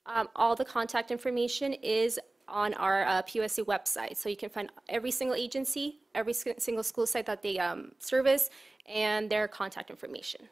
Um, all the contact information is on our uh, PUSD website. So you can find every single agency, every single school site that they um, service, and their contact information.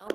Oh,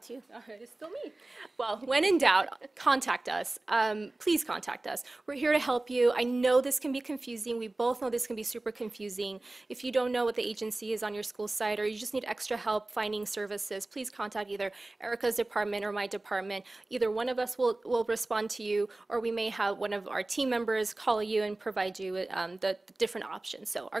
you. It's still me. Well, when in doubt, contact us. Um, please contact us. We're here to help you. I know this can be confusing. We both know this can be super confusing. If you don't know what the agency is on your school site or you just need extra help finding services, please contact either Erica's department or my department. Either one of us will, will respond to you or we may have one of our team members call you and provide you with um, the, the different options. So our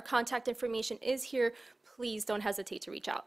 contact information is here. Please don't hesitate to reach out.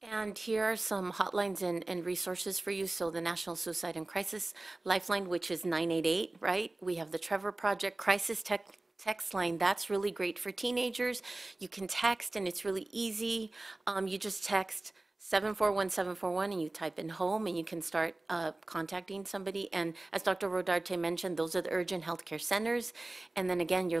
And here are some hotlines and, and resources for you. So the National Suicide and Crisis Lifeline, which is 988, right? We have the Trevor Project Crisis Tech text line. That's really great for teenagers. You can text and it's really easy. Um, you just text 741741 and you type in home and you can start uh, contacting somebody. And as Dr. Rodarte mentioned, those are the urgent healthcare centers. And then again, your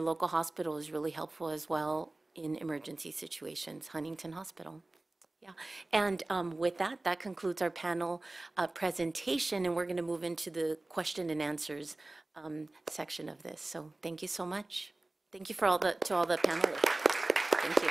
local hospital is really helpful as well in emergency situations, Huntington Hospital. Yeah, and um, with that, that concludes our panel uh, presentation, and we're going to move into the question and answers um, section of this. So thank you so much. Thank you for all the to all the panelists. Thank you.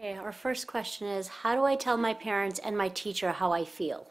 Okay, our first question is, how do I tell my parents and my teacher how I feel?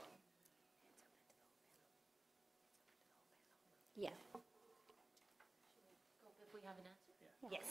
Yeah. Yes.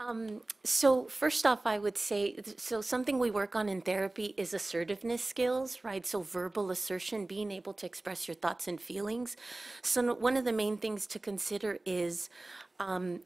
Um, so first off, I would say, so something we work on in therapy is assertiveness skills, right? So verbal assertion, being able to express your thoughts and feelings. So one of the main things to consider is um,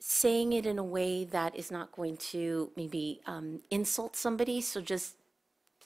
saying it in a way that is not going to maybe um, insult somebody. So just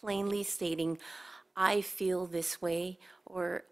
plainly stating, I feel this way, or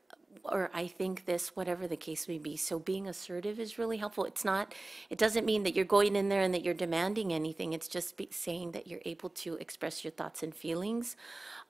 or I think this, whatever the case may be. So being assertive is really helpful. It's not, it doesn't mean that you're going in there and that you're demanding anything. It's just be, saying that you're able to express your thoughts and feelings.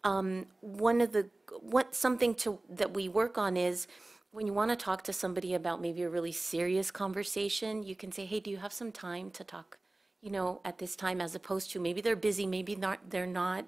Um, one of the, what something to that we work on is when you want to talk to somebody about maybe a really serious conversation, you can say, "Hey, do you have some time to talk?" you know, at this time, as opposed to maybe they're busy, maybe not, they're not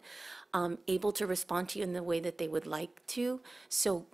um, able to respond to you in the way that they would like to. So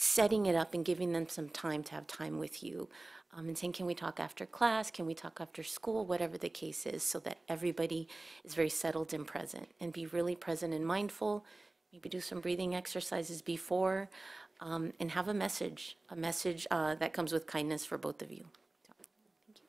setting it up and giving them some time to have time with you um, and saying, can we talk after class? Can we talk after school? Whatever the case is, so that everybody is very settled and present and be really present and mindful. Maybe do some breathing exercises before um, and have a message, a message uh, that comes with kindness for both of you. So, thank you.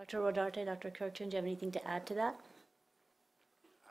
Dr. Rodarte, Dr. Kirkton, do you have anything to add to that?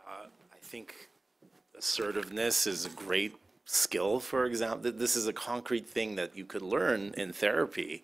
I think assertiveness is a great skill, for example. This is a concrete thing that you could learn in therapy.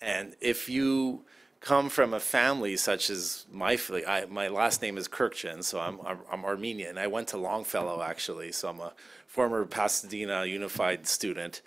And if you come from a family such as my I, my last name is Kirkchin, so I'm, I'm, I'm Armenian. I went to Longfellow, actually, so I'm a former Pasadena Unified student.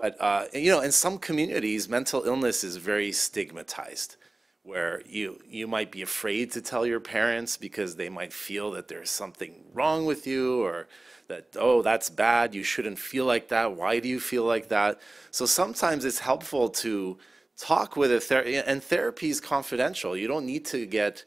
But, uh, you know, in some communities, mental illness is very stigmatized where you, you might be afraid to tell your parents because they might feel that there's something wrong with you or that, oh, that's bad, you shouldn't feel like that, why do you feel like that? So sometimes it's helpful to talk with a therapist, and therapy is confidential. You don't need to get,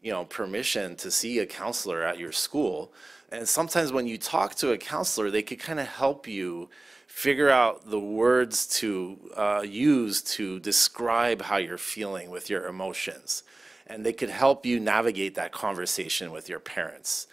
you know, permission to see a counselor at your school. And sometimes when you talk to a counselor, they could kind of help you figure out the words to uh, use to describe how you're feeling with your emotions. And they could help you navigate that conversation with your parents.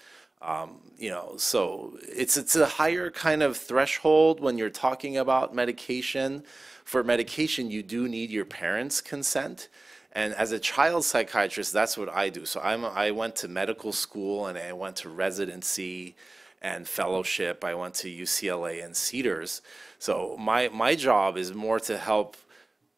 Um, you know, so it's it's a higher kind of threshold when you're talking about medication. For medication, you do need your parents' consent. And as a child psychiatrist, that's what I do. So I'm I went to medical school and I went to residency and fellowship. I went to UCLA and Cedars. So my my job is more to help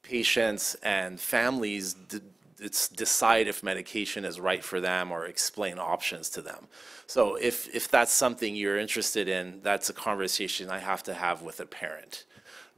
patients and families it's decide if medication is right for them or explain options to them. So if, if that's something you're interested in, that's a conversation I have to have with a parent.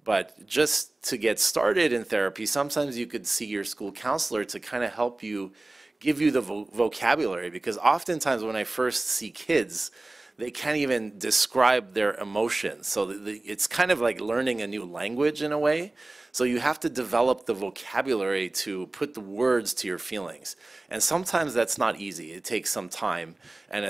But just to get started in therapy, sometimes you could see your school counselor to kind of help you, give you the vo- vocabulary. Because oftentimes when I first see kids, they can't even describe their emotions. So the, the, it's kind of like learning a new language in a way. So you have to develop the vocabulary to put the words to your feelings. And sometimes that's not easy. It takes some time, and a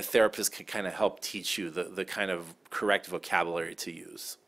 therapist can kind of help teach you the, the kind of correct vocabulary to use.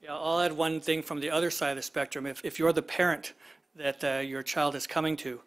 Yeah, I'll add one thing from the other side of the spectrum. If, if you're the parent that uh, your child is coming to,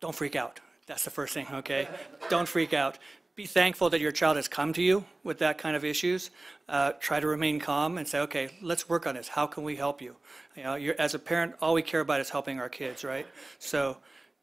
don't freak out. That's the first thing, okay? Don't freak out. Be thankful that your child has come to you with that kind of issues. Uh, try to remain calm and say, okay, let's work on this. How can we help you? You know, as a parent, all we care about is helping our kids, right? So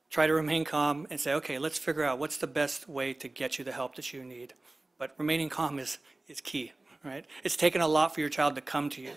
try to remain calm and say, okay, let's figure out what's the best way to get you the help that you need. But remaining calm is, is key, right? It's taken a lot for your child to come to you,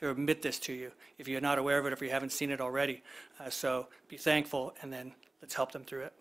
to admit this to you, if you're not aware of it, if you haven't seen it already. Uh, so be thankful, and then let's help them through it.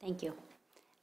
Thank you.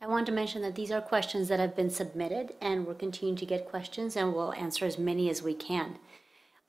I want to mention that these are questions that have been submitted, and we're continuing to get questions, and we'll answer as many as we can.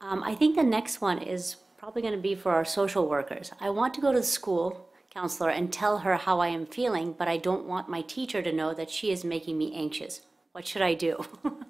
Um, I think the next one is probably going to be for our social workers. I want to go to the school counselor and tell her how I am feeling, but I don't want my teacher to know that she is making me anxious. What should I do?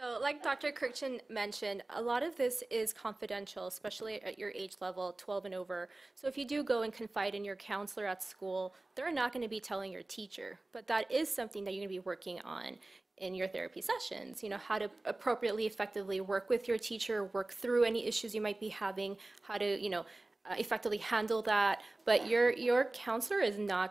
So, like Dr. Kirkchin mentioned, a lot of this is confidential, especially at your age level, 12 and over. So, if you do go and confide in your counselor at school, they're not going to be telling your teacher, but that is something that you're going to be working on in your therapy sessions. You know, how to appropriately, effectively work with your teacher, work through any issues you might be having, how to, you know, uh, effectively handle that. But your your counselor is not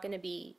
going to be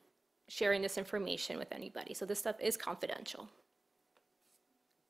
sharing this information with anybody. So, this stuff is confidential.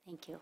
Thank you.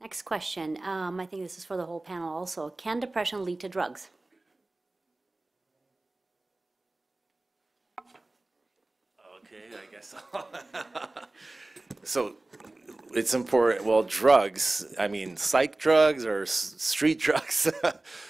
Next question. Um, I think this is for the whole panel also. Can depression lead to drugs? Okay, I guess. So so it's important, well, drugs, I mean, psych drugs or street drugs.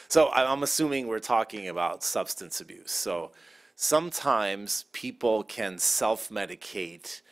So I'm assuming we're talking about substance abuse. So sometimes people can self-medicate.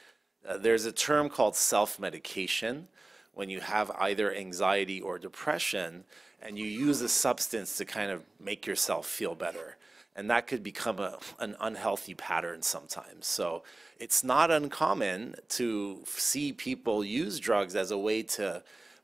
Uh, There's a term called self-medication when you have either anxiety or depression and you use a substance to kind of make yourself feel better. And that could become a, an unhealthy pattern sometimes. So it's not uncommon to see people use drugs as a way to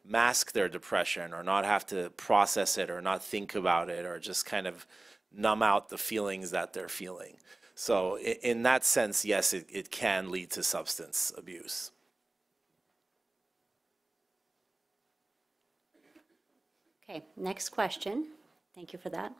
mask their depression or not have to process it or not think about it or just kind of numb out the feelings that they're feeling. So i- in that sense, yes, it, it can lead to substance abuse. Okay, next question. Thank you for that.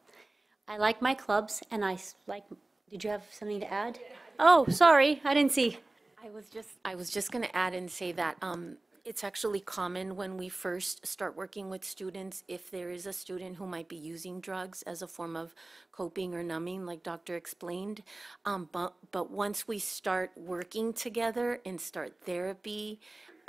I like my clubs and I like, did you have something to add? Oh, sorry, I didn't see. I was just, I was just going to add and say that um, it's actually common when we first start working with students, if there is a student who might be using drugs as a form of coping or numbing, like Doctor explained. Um, But, but once we start working together and start therapy,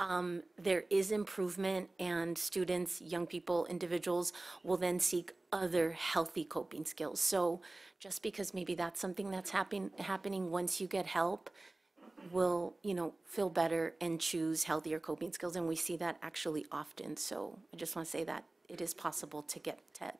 um, there is improvement and students, young people, individuals will then seek other healthy coping skills. So just because maybe that's something that's happen, happening once you get help, will, you know, feel better and choose healthier coping skills. And we see that actually often. So I just want to say that it is possible to get to,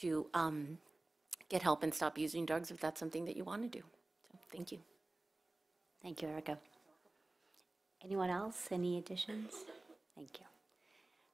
to um, get help and stop using drugs if that's something that you want to do. So thank you. Thank you, Erica. Anyone else? Any additions? Thank you.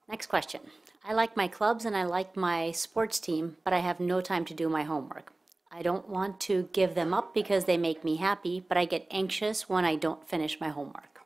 Next question. I like my clubs and I like my sports team, but I have no time to do my homework. I don't want to give them up because they make me happy, but I get anxious when I don't finish my homework.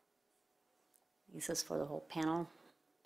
This is for the whole panel,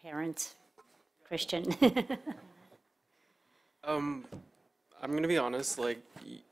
parents, Christian. Um, I'm gonna be honest. Like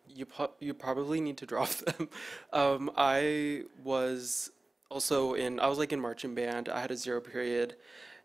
you, you probably need to drop them. Um, I was also in. I was like in marching band. I had a zero period,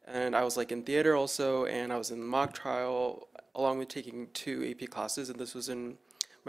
and I was like in theater also, and I was in mock trial along with taking two AP classes, and this was in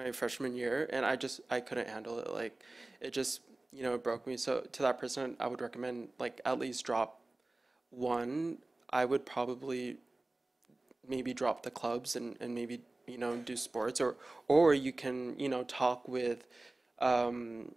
my freshman year, and I just I couldn't handle it. Like it just you know it broke me. So to that person, I would recommend like at least drop one. I would probably maybe drop the clubs and, and maybe you know do sports or or you can you know talk with um,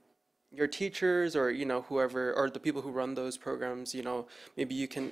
your teachers or you know whoever or the people who run those programs you know maybe you can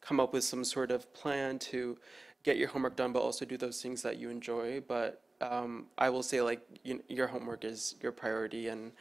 come up with some sort of plan to get your homework done but also do those things that you enjoy but um, i will say like you, your homework is your priority and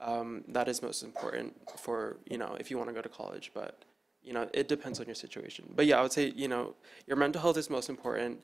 um, that is most important for you know if you want to go to college but you know it depends on your situation. But yeah i would say you know your mental health is most important.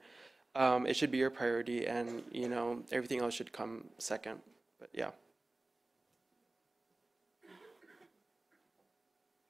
Um, it should be your priority and you know everything else should come second but yeah.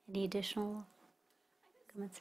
Any additional comments?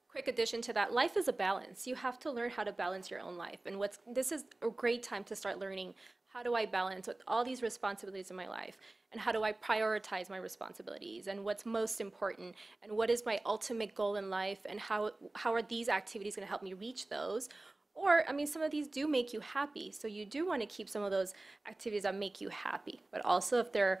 Quick addition to that, life is a balance. You have to learn how to balance your own life. And what's, this is a great time to start learning, how do I balance with all these responsibilities in my life? And how do I prioritize my responsibilities? And what's most important? And what is my ultimate goal in life? And how, how are these activities gonna help me reach those? Or, I mean, some of these do make you happy. So you do want to keep some of those activities that make you happy. But also, if they're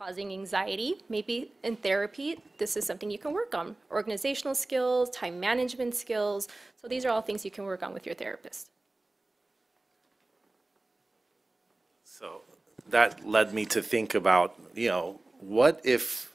causing anxiety, maybe in therapy, this is something you can work on. Organizational skills, time management skills. So these are all things you can work on with your therapist. So that led me to think about, you know, what if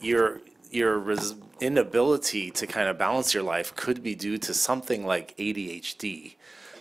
your your inability to kind of balance your life could be due to something like ADHD.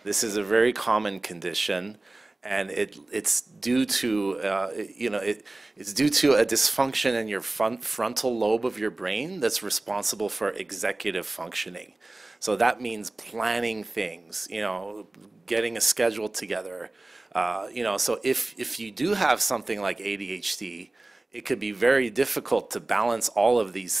This is a very common condition, and it it's due to uh, you know it it's due to a dysfunction in your front frontal lobe of your brain that's responsible for executive functioning. So that means planning things, you know, getting a schedule together. Uh, you know, so if if you do have something like ADHD, it could be very difficult to balance all of these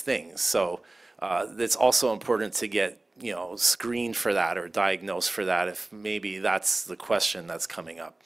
things. So uh, it's also important to get you know screened for that or diagnosed for that if maybe that's the question that's coming up.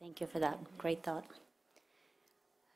Thank you for that. Great thought.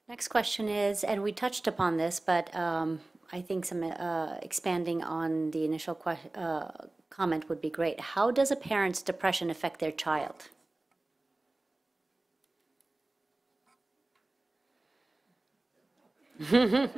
Next question is, and we touched upon this, but um, I think some uh, expanding on the initial uh, comment would be great. How does a parent's depression affect their child?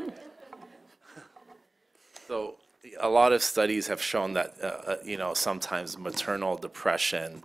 So a lot of studies have shown that, uh, uh, you know, sometimes maternal depression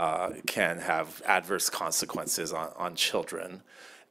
uh, can have adverse consequences on, on children.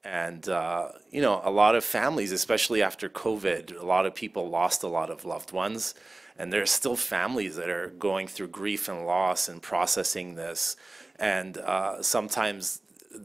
And, uh, you know, a lot of families, especially after COVID, a lot of people lost a lot of loved ones. And there's still families that are going through grief and loss and processing this. And uh, sometimes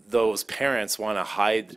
those parents want to hide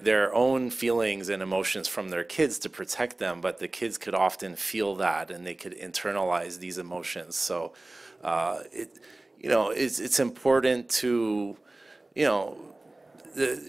their own feelings and emotions from their kids to protect them, but the kids could often feel that and they could internalize these emotions. So, uh, it, you know, it's it's important to, you know, the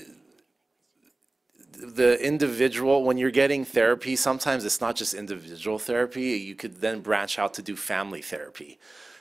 the individual when you're getting therapy. Sometimes it's not just individual therapy. You could then branch out to do family therapy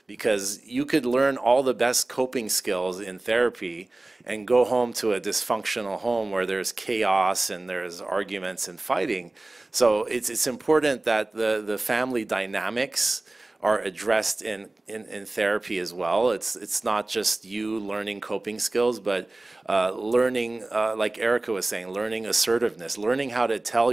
because you could learn all the best coping skills in therapy and go home to a dysfunctional home where there's chaos and there's arguments and fighting. So it's it's important that the the family dynamics are addressed in, in, in therapy as well. It's it's not just you learning coping skills, but uh, learning, uh, like Erica was saying, learning assertiveness, learning how to tell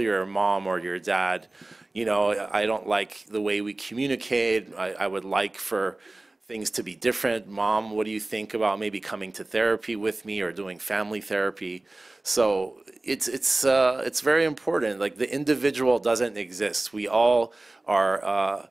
your mom or your dad, you know, I don't like the way we communicate. I, I would like for things to be different. Mom, what do you think about maybe coming to therapy with me or doing family therapy? So it's it's uh, it's very important. Like the individual doesn't exist. We all are. Uh,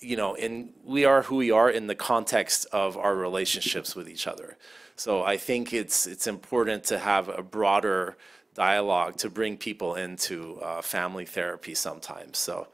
you know, and we are who we are in the context of our relationships with each other. So I think it's it's important to have a broader dialogue to bring people into uh, family therapy sometimes. So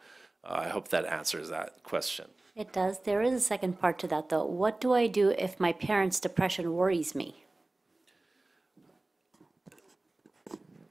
uh, I hope that answers that question. It does. There is a second part to that, though. What do I do if my parents' depression worries me?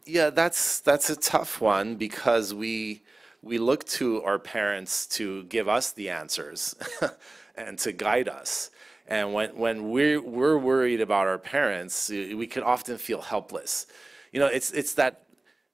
Yeah, that's that's a tough one because we we look to our parents to give us the answers and to guide us. And when when we're we're worried about our parents, we could often feel helpless. You know, it's it's that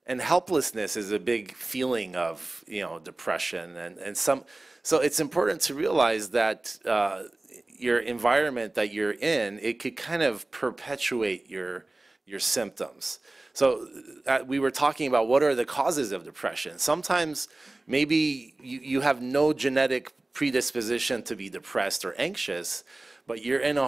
and helplessness is a big feeling of you know depression and and some so it's important to realize that uh, your environment that you're in it could kind of perpetuate your your symptoms so uh, we were talking about what are the causes of depression sometimes maybe you, you have no genetic predisposition to be depressed or anxious but you're in a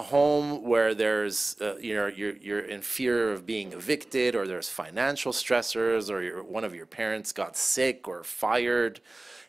home where there's, uh, you know, you're, you're in fear of being evicted, or there's financial stressors, or your, one of your parents got sick or fired.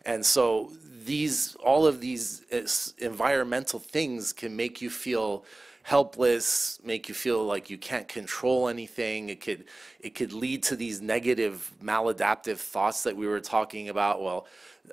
And so these, all of these uh, environmental things can make you feel helpless, make you feel like you can't control anything. It could, it could lead to these negative maladaptive thoughts that we were talking about. Well,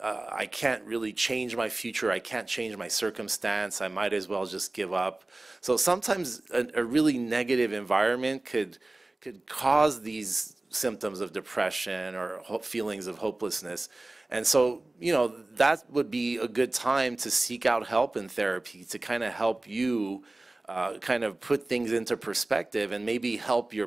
uh, I can't really change my future. I can't change my circumstance. I might as well just give up. So sometimes a, a really negative environment could could cause these symptoms of depression or feelings of hopelessness. And so, you know, that would be a good time to seek out help in therapy to kind of help you uh, kind of put things into perspective and maybe help your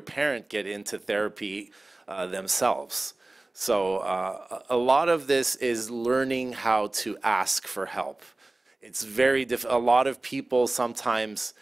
parent get into therapy uh, themselves. So uh, a lot of this is learning how to ask for help. It's very diff- a lot of people sometimes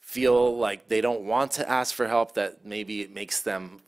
feel like they don't want to ask for help that maybe it makes them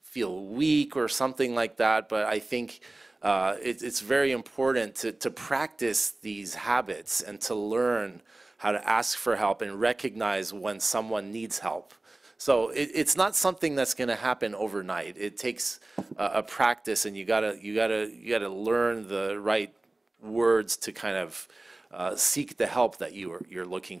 feel weak or something like that but i think uh, it, it's very important to, to practice these habits and to learn how to ask for help and recognize when someone needs help so it, it's not something that's going to happen overnight. It takes a, a practice, and you gotta you gotta you gotta learn the right words to kind of uh, seek the help that you are, you're looking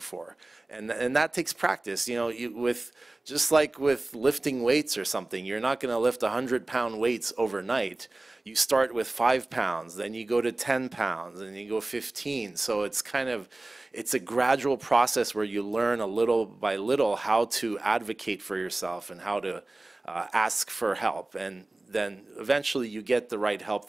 for, and and that takes practice. You know, you, with just like with lifting weights or something, you're not going to lift hundred pound weights overnight. You start with five pounds, then you go to ten pounds, and you go fifteen. So it's kind of it's a gradual process where you learn a little by little how to advocate for yourself and how to uh, ask for help. And then eventually you get the right help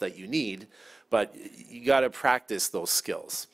that you need, but you got to practice those skills.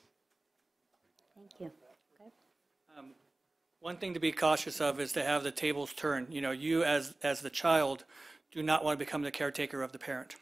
Thank you. One thing to be cautious of is to have the tables turn. You know, you as, as the child do not want to become the caretaker of the parent.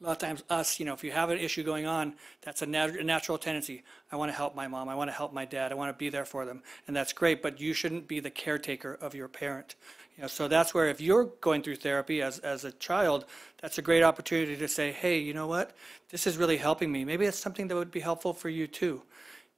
A lot of times us, you know, if you have an issue going on, that's a nat- a natural tendency. I want to help my mom, I want to help my dad, I want to be there for them, and that's great, but you shouldn't be the caretaker of your parent. You know, so that's where if you're going through therapy as, as a child, that's a great opportunity to say, hey, you know what? This is really helping me. Maybe it's something that would be helpful for you too.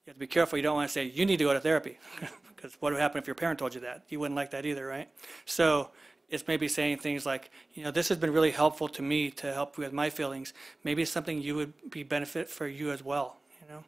You have to be careful. You don't want to say, you need to go to therapy. Because what would happen if your parent told you that? You wouldn't like that either, right? So it's maybe saying things like, you know, this has been really helpful to me to help with my feelings. Maybe it's something you would be benefit for you as well, you know?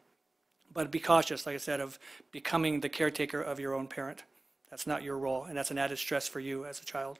But be cautious, like I said, of becoming the caretaker of your own parent. That's not your role, and that's an added stress for you as a child.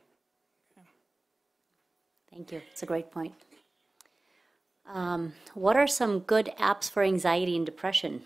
Thank you. It's a great point. Um, what are some good apps for anxiety and depression?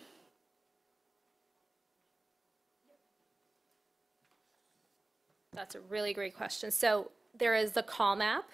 That's a really great question. So there is the Calm app.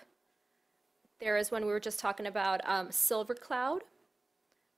There is one we were just talking about, um, Silver Cloud.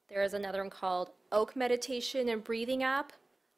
There is another one called Oak Meditation and Breathing app.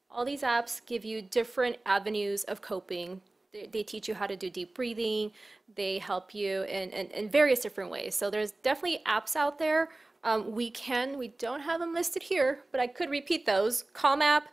All these apps give you different avenues of coping. They, they teach you how to do deep breathing. They help you in, in, in various different ways. So there's definitely apps out there. Um, we can, we don't have them listed here, but I could repeat those. Calm app,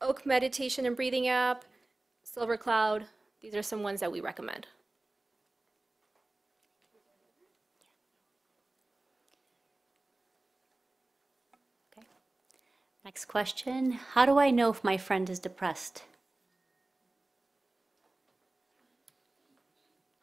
Oak Meditation and Breathing app, Silver Cloud, these are some ones that we recommend. Okay. Next question, how do I know if my friend is depressed?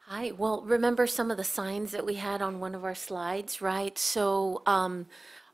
Hi, well, remember some of the signs that we had on one of our slides, right? So, um,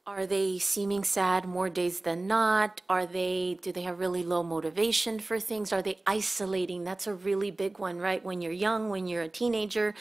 are they seeming sad more days than not? Are they, do they have really low motivation for things? Are they isolating? That's a really big one, right? When you're young, when you're a teenager,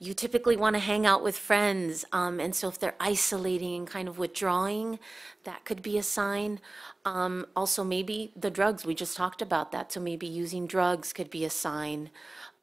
you typically want to hang out with friends. Um, and so if they're isolating and kind of withdrawing, that could be a sign. Um, also, maybe the drugs, we just talked about that. So maybe using drugs could be a sign.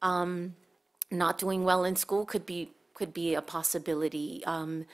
Um, not doing well in school could be could be a possibility. Um,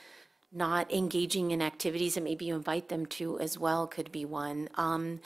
not engaging in activities that maybe you invite them to as well could be one. Um,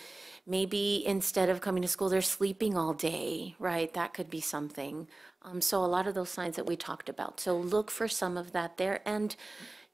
maybe instead of coming to school, they're sleeping all day, right? That could be something. Um, so a lot of those signs that we talked about. So look for some of that there. And,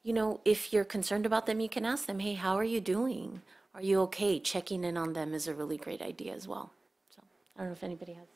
you know, if you're concerned about them, you can ask them, hey, how are you doing? Are you okay? Checking in on them is a really great idea as well. So I don't know if anybody has.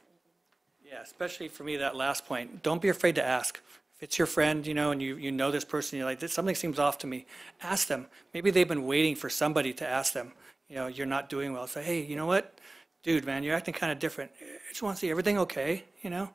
Yeah, especially for me, that last point. Don't be afraid to ask. It's your friend, you know, and you, you know this person, you're like, "This- something seems off to me, ask them. Maybe they've been waiting for somebody to ask them, you know, you're not doing well. Say, hey, you know what? Dude, man, you're acting kind of different. I just want to see everything okay, you know?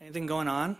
Anything going on?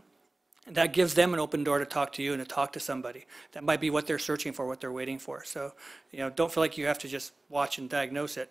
And that gives them an open door to talk to you and to talk to somebody. That might be what they're searching for, what they're waiting for. So, you know, don't feel like you have to just watch and diagnose it.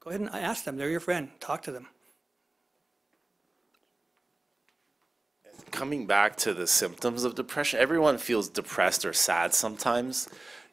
Go ahead and ask them. They're your friend. Talk to them. Coming back to the symptoms of depression, everyone feels depressed or sad sometimes.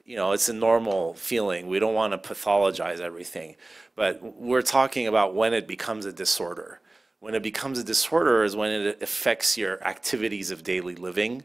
You know, it's a normal feeling. We don't want to pathologize everything. But we're talking about when it becomes a disorder. When it becomes a disorder is when it affects your activities of daily living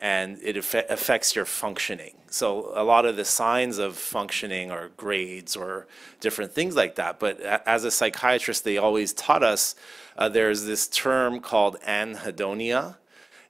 and it affects your functioning. So a lot of the signs of functioning are grades or different things like that. But as a psychiatrist, they always taught us uh, there's this term called anhedonia,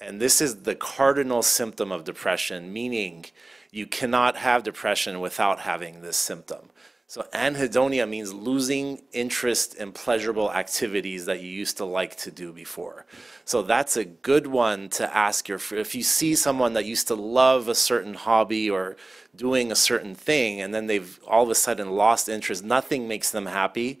and this is the cardinal symptom of depression, meaning you cannot have depression without having this symptom. So anhedonia means losing interest in pleasurable activities that you used to like to do before. So that's a good one to ask your if you see someone that used to love a certain hobby or doing a certain thing and then they've all of a sudden lost interest, nothing makes them happy.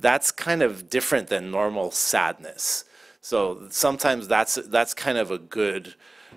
That's kind of different than normal sadness. So sometimes that's that's kind of a good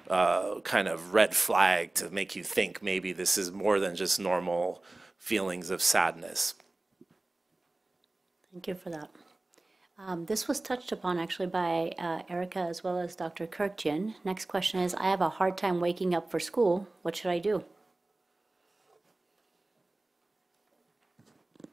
uh, kind of red flag to make you think maybe this is more than just normal feelings of sadness. Thank you for that. Um, This was touched upon actually by uh, Erica as well as Dr. Kirkjian. Next question is, I have a hard time waking up for school. What should I do?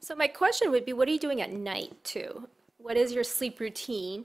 So my question would be, what are you doing at night too? What is your sleep routine?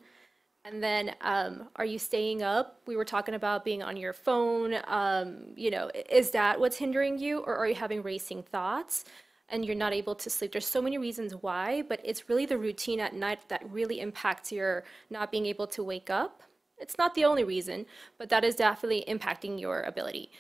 And then, um, are you staying up? We were talking about being on your phone. Um, you know, is that what's hindering you, or are you having racing thoughts and you're not able to sleep? There's so many reasons why, but it's really the routine at night that really impacts your not being able to wake up. It's not the only reason, but that is definitely impacting your ability.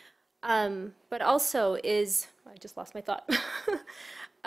Um, but also is I just lost my thought.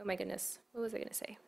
oh my goodness, what was I going to say?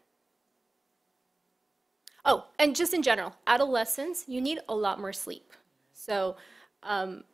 Oh, and just in general, adolescents, you need a lot more sleep. So um,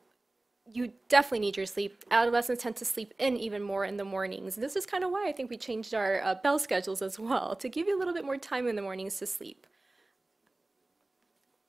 you definitely need your sleep. Adolescents tend to sleep in even more in the mornings. This is kind of why I think we changed our uh, bell schedules as well, to give you a little bit more time in the mornings to sleep.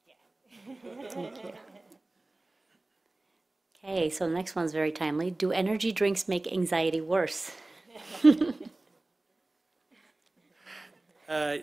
Yeah. Okay, so the next one's very timely. Do energy drinks make anxiety worse? Uh,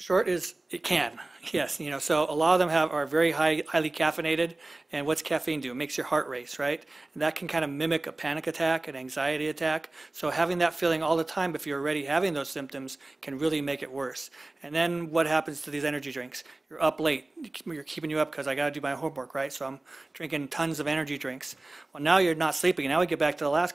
Short is, it can, yes, you know, so a lot of them have, are very high, highly caffeinated, and what's caffeine do? It makes your heart race, right? And that can kind of mimic a panic attack, an anxiety attack. So having that feeling all the time, if you're already having those symptoms, can really make it worse. And then what happens to these energy drinks? You're up late, you're keeping you up because I gotta do my homework, right? So I'm drinking tons of energy drinks. Well, now you're not sleeping, now we get back to the last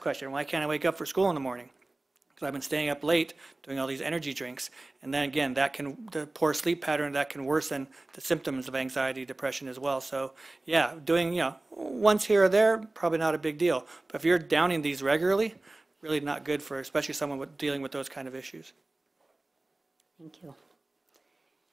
question, why can't I wake up for school in the morning? Because I've been staying up late doing all these energy drinks. And then again, that can, the poor sleep pattern, that can worsen the symptoms of anxiety, depression as well. So yeah, doing, you know, once here or there, probably not a big deal. But if you're downing these regularly, really not good for, especially someone with, dealing with those kind of issues. Thank you.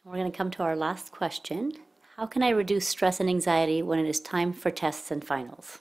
We're going to come to our last question. How can I reduce stress and anxiety when it is time for tests and finals?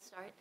Start.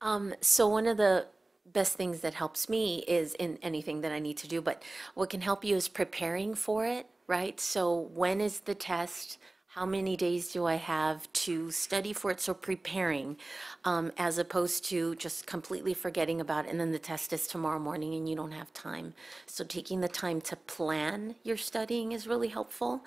Um, so one of the best things that helps me is in anything that I need to do, but what can help you is preparing for it, right? So when is the test? How many days do I have to study for it? So preparing, um, as opposed to just completely forgetting about it, and then the test is tomorrow morning and you don't have time. So taking the time to plan your studying is really helpful.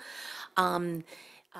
Um,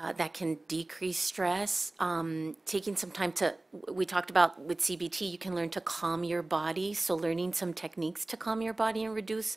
uh, that can decrease stress. Um, taking some time to, we talked about with CBT, you can learn to calm your body. So learning some techniques to calm your body and reduce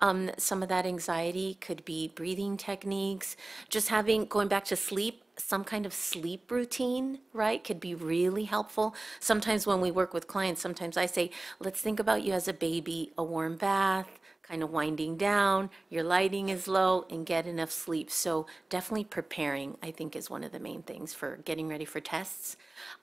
um, some of that anxiety could be breathing techniques. Just having, going back to sleep, some kind of sleep routine, right, could be really helpful. Sometimes when we work with clients, sometimes I say, let's think about you as a baby, a warm bath, kind of winding down, your lighting is low, and get enough sleep. So definitely preparing, I think, is one of the main things for getting ready for tests.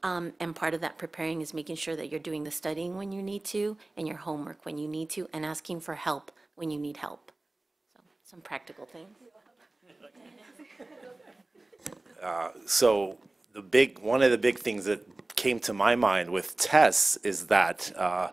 Um, and part of that preparing is making sure that you're doing the studying when you need to, and your homework when you need to, and asking for help when you need help. So some practical things. so the big one of the big things that came to my mind with tests is that uh,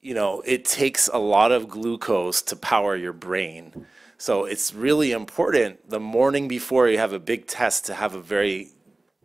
you know it takes a lot of glucose to power your brain so it's really important the morning before you have a big test to have a very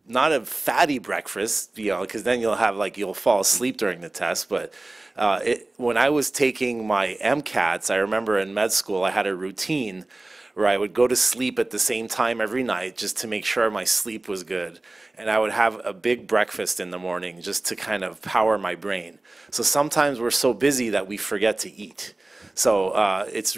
not a fatty breakfast you know because then you'll have like you'll fall asleep during the test but uh, it, when i was taking my mcats i remember in med school i had a routine where I would go to sleep at the same time every night just to make sure my sleep was good. And I would have a big breakfast in the morning just to kind of power my brain. So sometimes we're so busy that we forget to eat. So uh, it's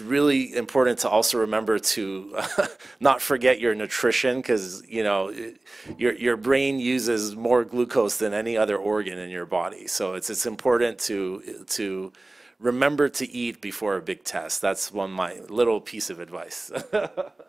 really important to also remember to not forget your nutrition because you know it- your your brain uses more glucose than any other organ in your body. So it's it's important to to remember to eat before a big test. That's one my little piece of advice.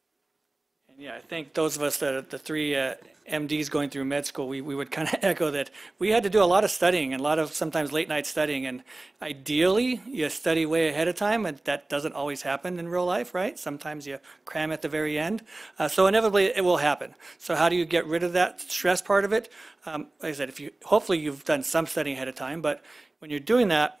Yeah, I think those of us that are the three uh, MDs going through med school, we, we would kind of echo that we had to do a lot of studying and a lot of sometimes late night studying. And ideally, you study way ahead of time, and that doesn't always happen in real life, right? Sometimes you cram at the very end. Uh, so inevitably, it will happen. So how do you get rid of that stress part of it? Um, like I said, if you hopefully you've done some studying ahead of time, but when you're doing that,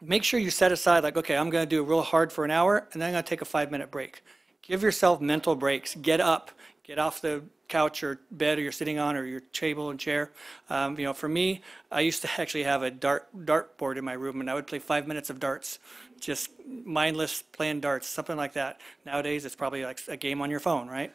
make sure you set aside like, okay, I'm going to do real hard for an hour, and then I'm going to take a five minute break. Give yourself mental breaks. Get up, get off the couch or bed or you're sitting on or your table and chair. Um, you know, for me, I used to actually have a dart dart board in my room, and I would play five minutes of darts, just mindless playing darts, something like that. Nowadays, it's probably like a game on your phone, right?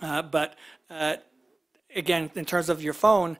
Uh, but uh, again, in terms of your phone,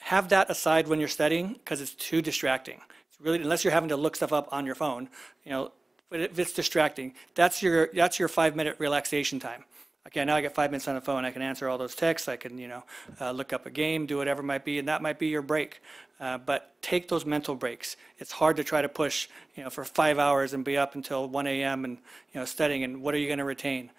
have that aside when you're studying because it's too distracting. It's really unless you're having to look stuff up on your phone, you know. But if it's distracting, that's your that's your five minute relaxation time. Okay, now I get five minutes on the phone. I can answer all those texts. I can, you know, uh, look up a game, do whatever it might be, and that might be your break. Uh, but take those mental breaks. It's hard to try to push, you know, for five hours and be up until 1 a.m. and you know studying. And what are you going to retain?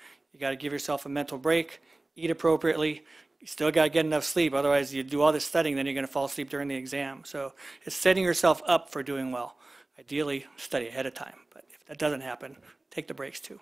You got to give yourself a mental break. Eat appropriately. You still got to get enough sleep. Otherwise, you do all this studying, then you're going to fall asleep during the exam. So it's setting yourself up for doing well. Ideally, study ahead of time. But that doesn't happen, take the breaks too.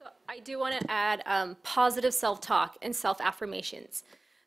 So I do want to add um, positive self-talk and self-affirmations.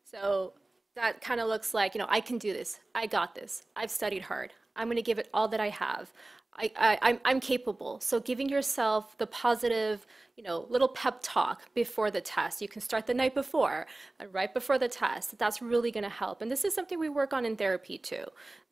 So that kind of looks like, you know, I can do this. I got this. I've studied hard. I'm going to give it all that I have. I, I, I'm, I'm capable. So giving yourself the positive, you know, little pep talk before the test. You can start the night before, right before the test. That's really going to help. And this is something we work on in therapy too,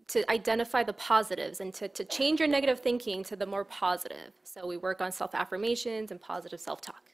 to identify the positives and to, to change your negative thinking to the more positive. So we work on self-affirmations and positive self-talk.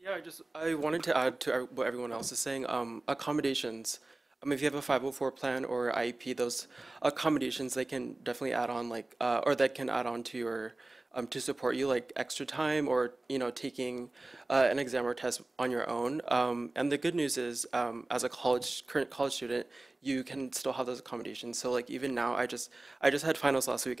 Yeah, I just, I wanted to add to what everyone else is saying, um, accommodations. Um, if you have a 504 plan or IEP, those accommodations, they can definitely add on like, uh, or that can add on to your, um, to support you, like extra time or, you know, taking uh, an exam or test on your own. Um, and the good news is, um, as a college, current college student, you can still have those accommodations. So like even now, I just, I just had finals last week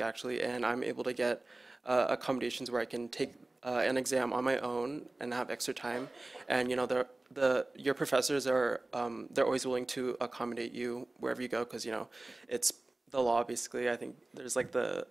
actually, and I'm able to get uh, accommodations where I can take uh, an exam on my own and have extra time. And you know, the the your professors are um, they're always willing to accommodate you wherever you go because you know it's the law basically. I think there's like the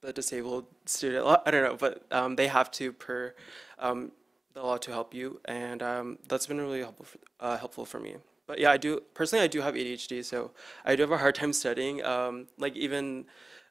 the disabled student law. I don't know, but um, they have to per um, a lot to help you, and um, that's been really helpful for, uh, helpful for me. But yeah, I do personally. I do have ADHD, so I do have a hard time studying. Um, like even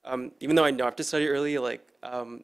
um, even though I know I have to study early, like um,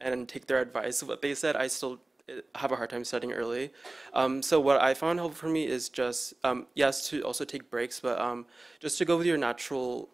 and take their advice what they said, I still uh, have a hard time studying early. Um, so what I found helpful for me is just um, yes to also take breaks, but um, just to go with your natural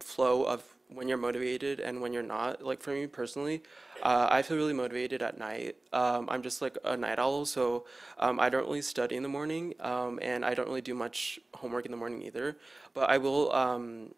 flow of when you're motivated and when you're not. Like for me personally, uh, I feel really motivated at night. Um, I'm just like a night owl, so um, I don't really study in the morning, um, and I don't really do much homework in the morning either. But I will um,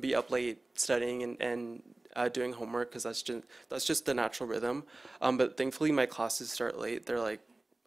be up late studying and, and uh, doing homework because that's just that's just the natural rhythm. Um, but thankfully, my classes start late. They're like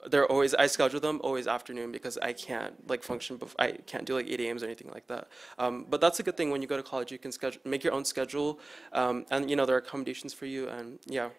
they're always I schedule them always afternoon because I can't like function bef- I can't do like 8 a.m.s or anything like that. Um, but that's a good thing when you go to college you can schedule make your own schedule um, and you know there are accommodations for you and yeah.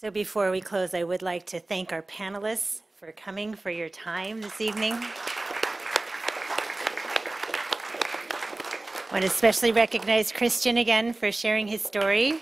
So before we close, I would like to thank our panelists for coming, for your time this evening. Want to especially recognize Christian again for sharing his story.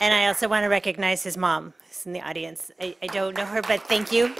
And I also want to recognize his mom, who's in the audience. I, I don't know her, but thank you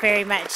very much.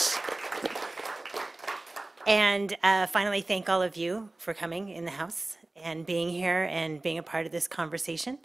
And uh, finally, thank all of you for coming in the house and being here and being a part of this conversation.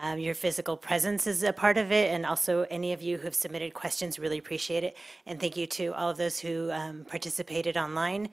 Um, Your physical presence is a part of it, and also any of you who have submitted questions, really appreciate it. And thank you to all of those who um, participated online.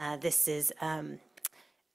Uh, This is um,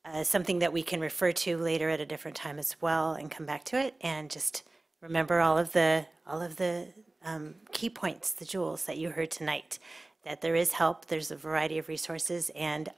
uh, something that we can refer to later at a different time as well and come back to it. And just remember all of the, all of the um, key points, the jewels that you heard tonight, that there is help, there's a variety of resources, and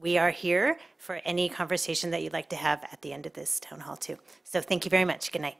we are here for any conversation that you'd like to have at the end of this town hall too. So thank you very much. Good night.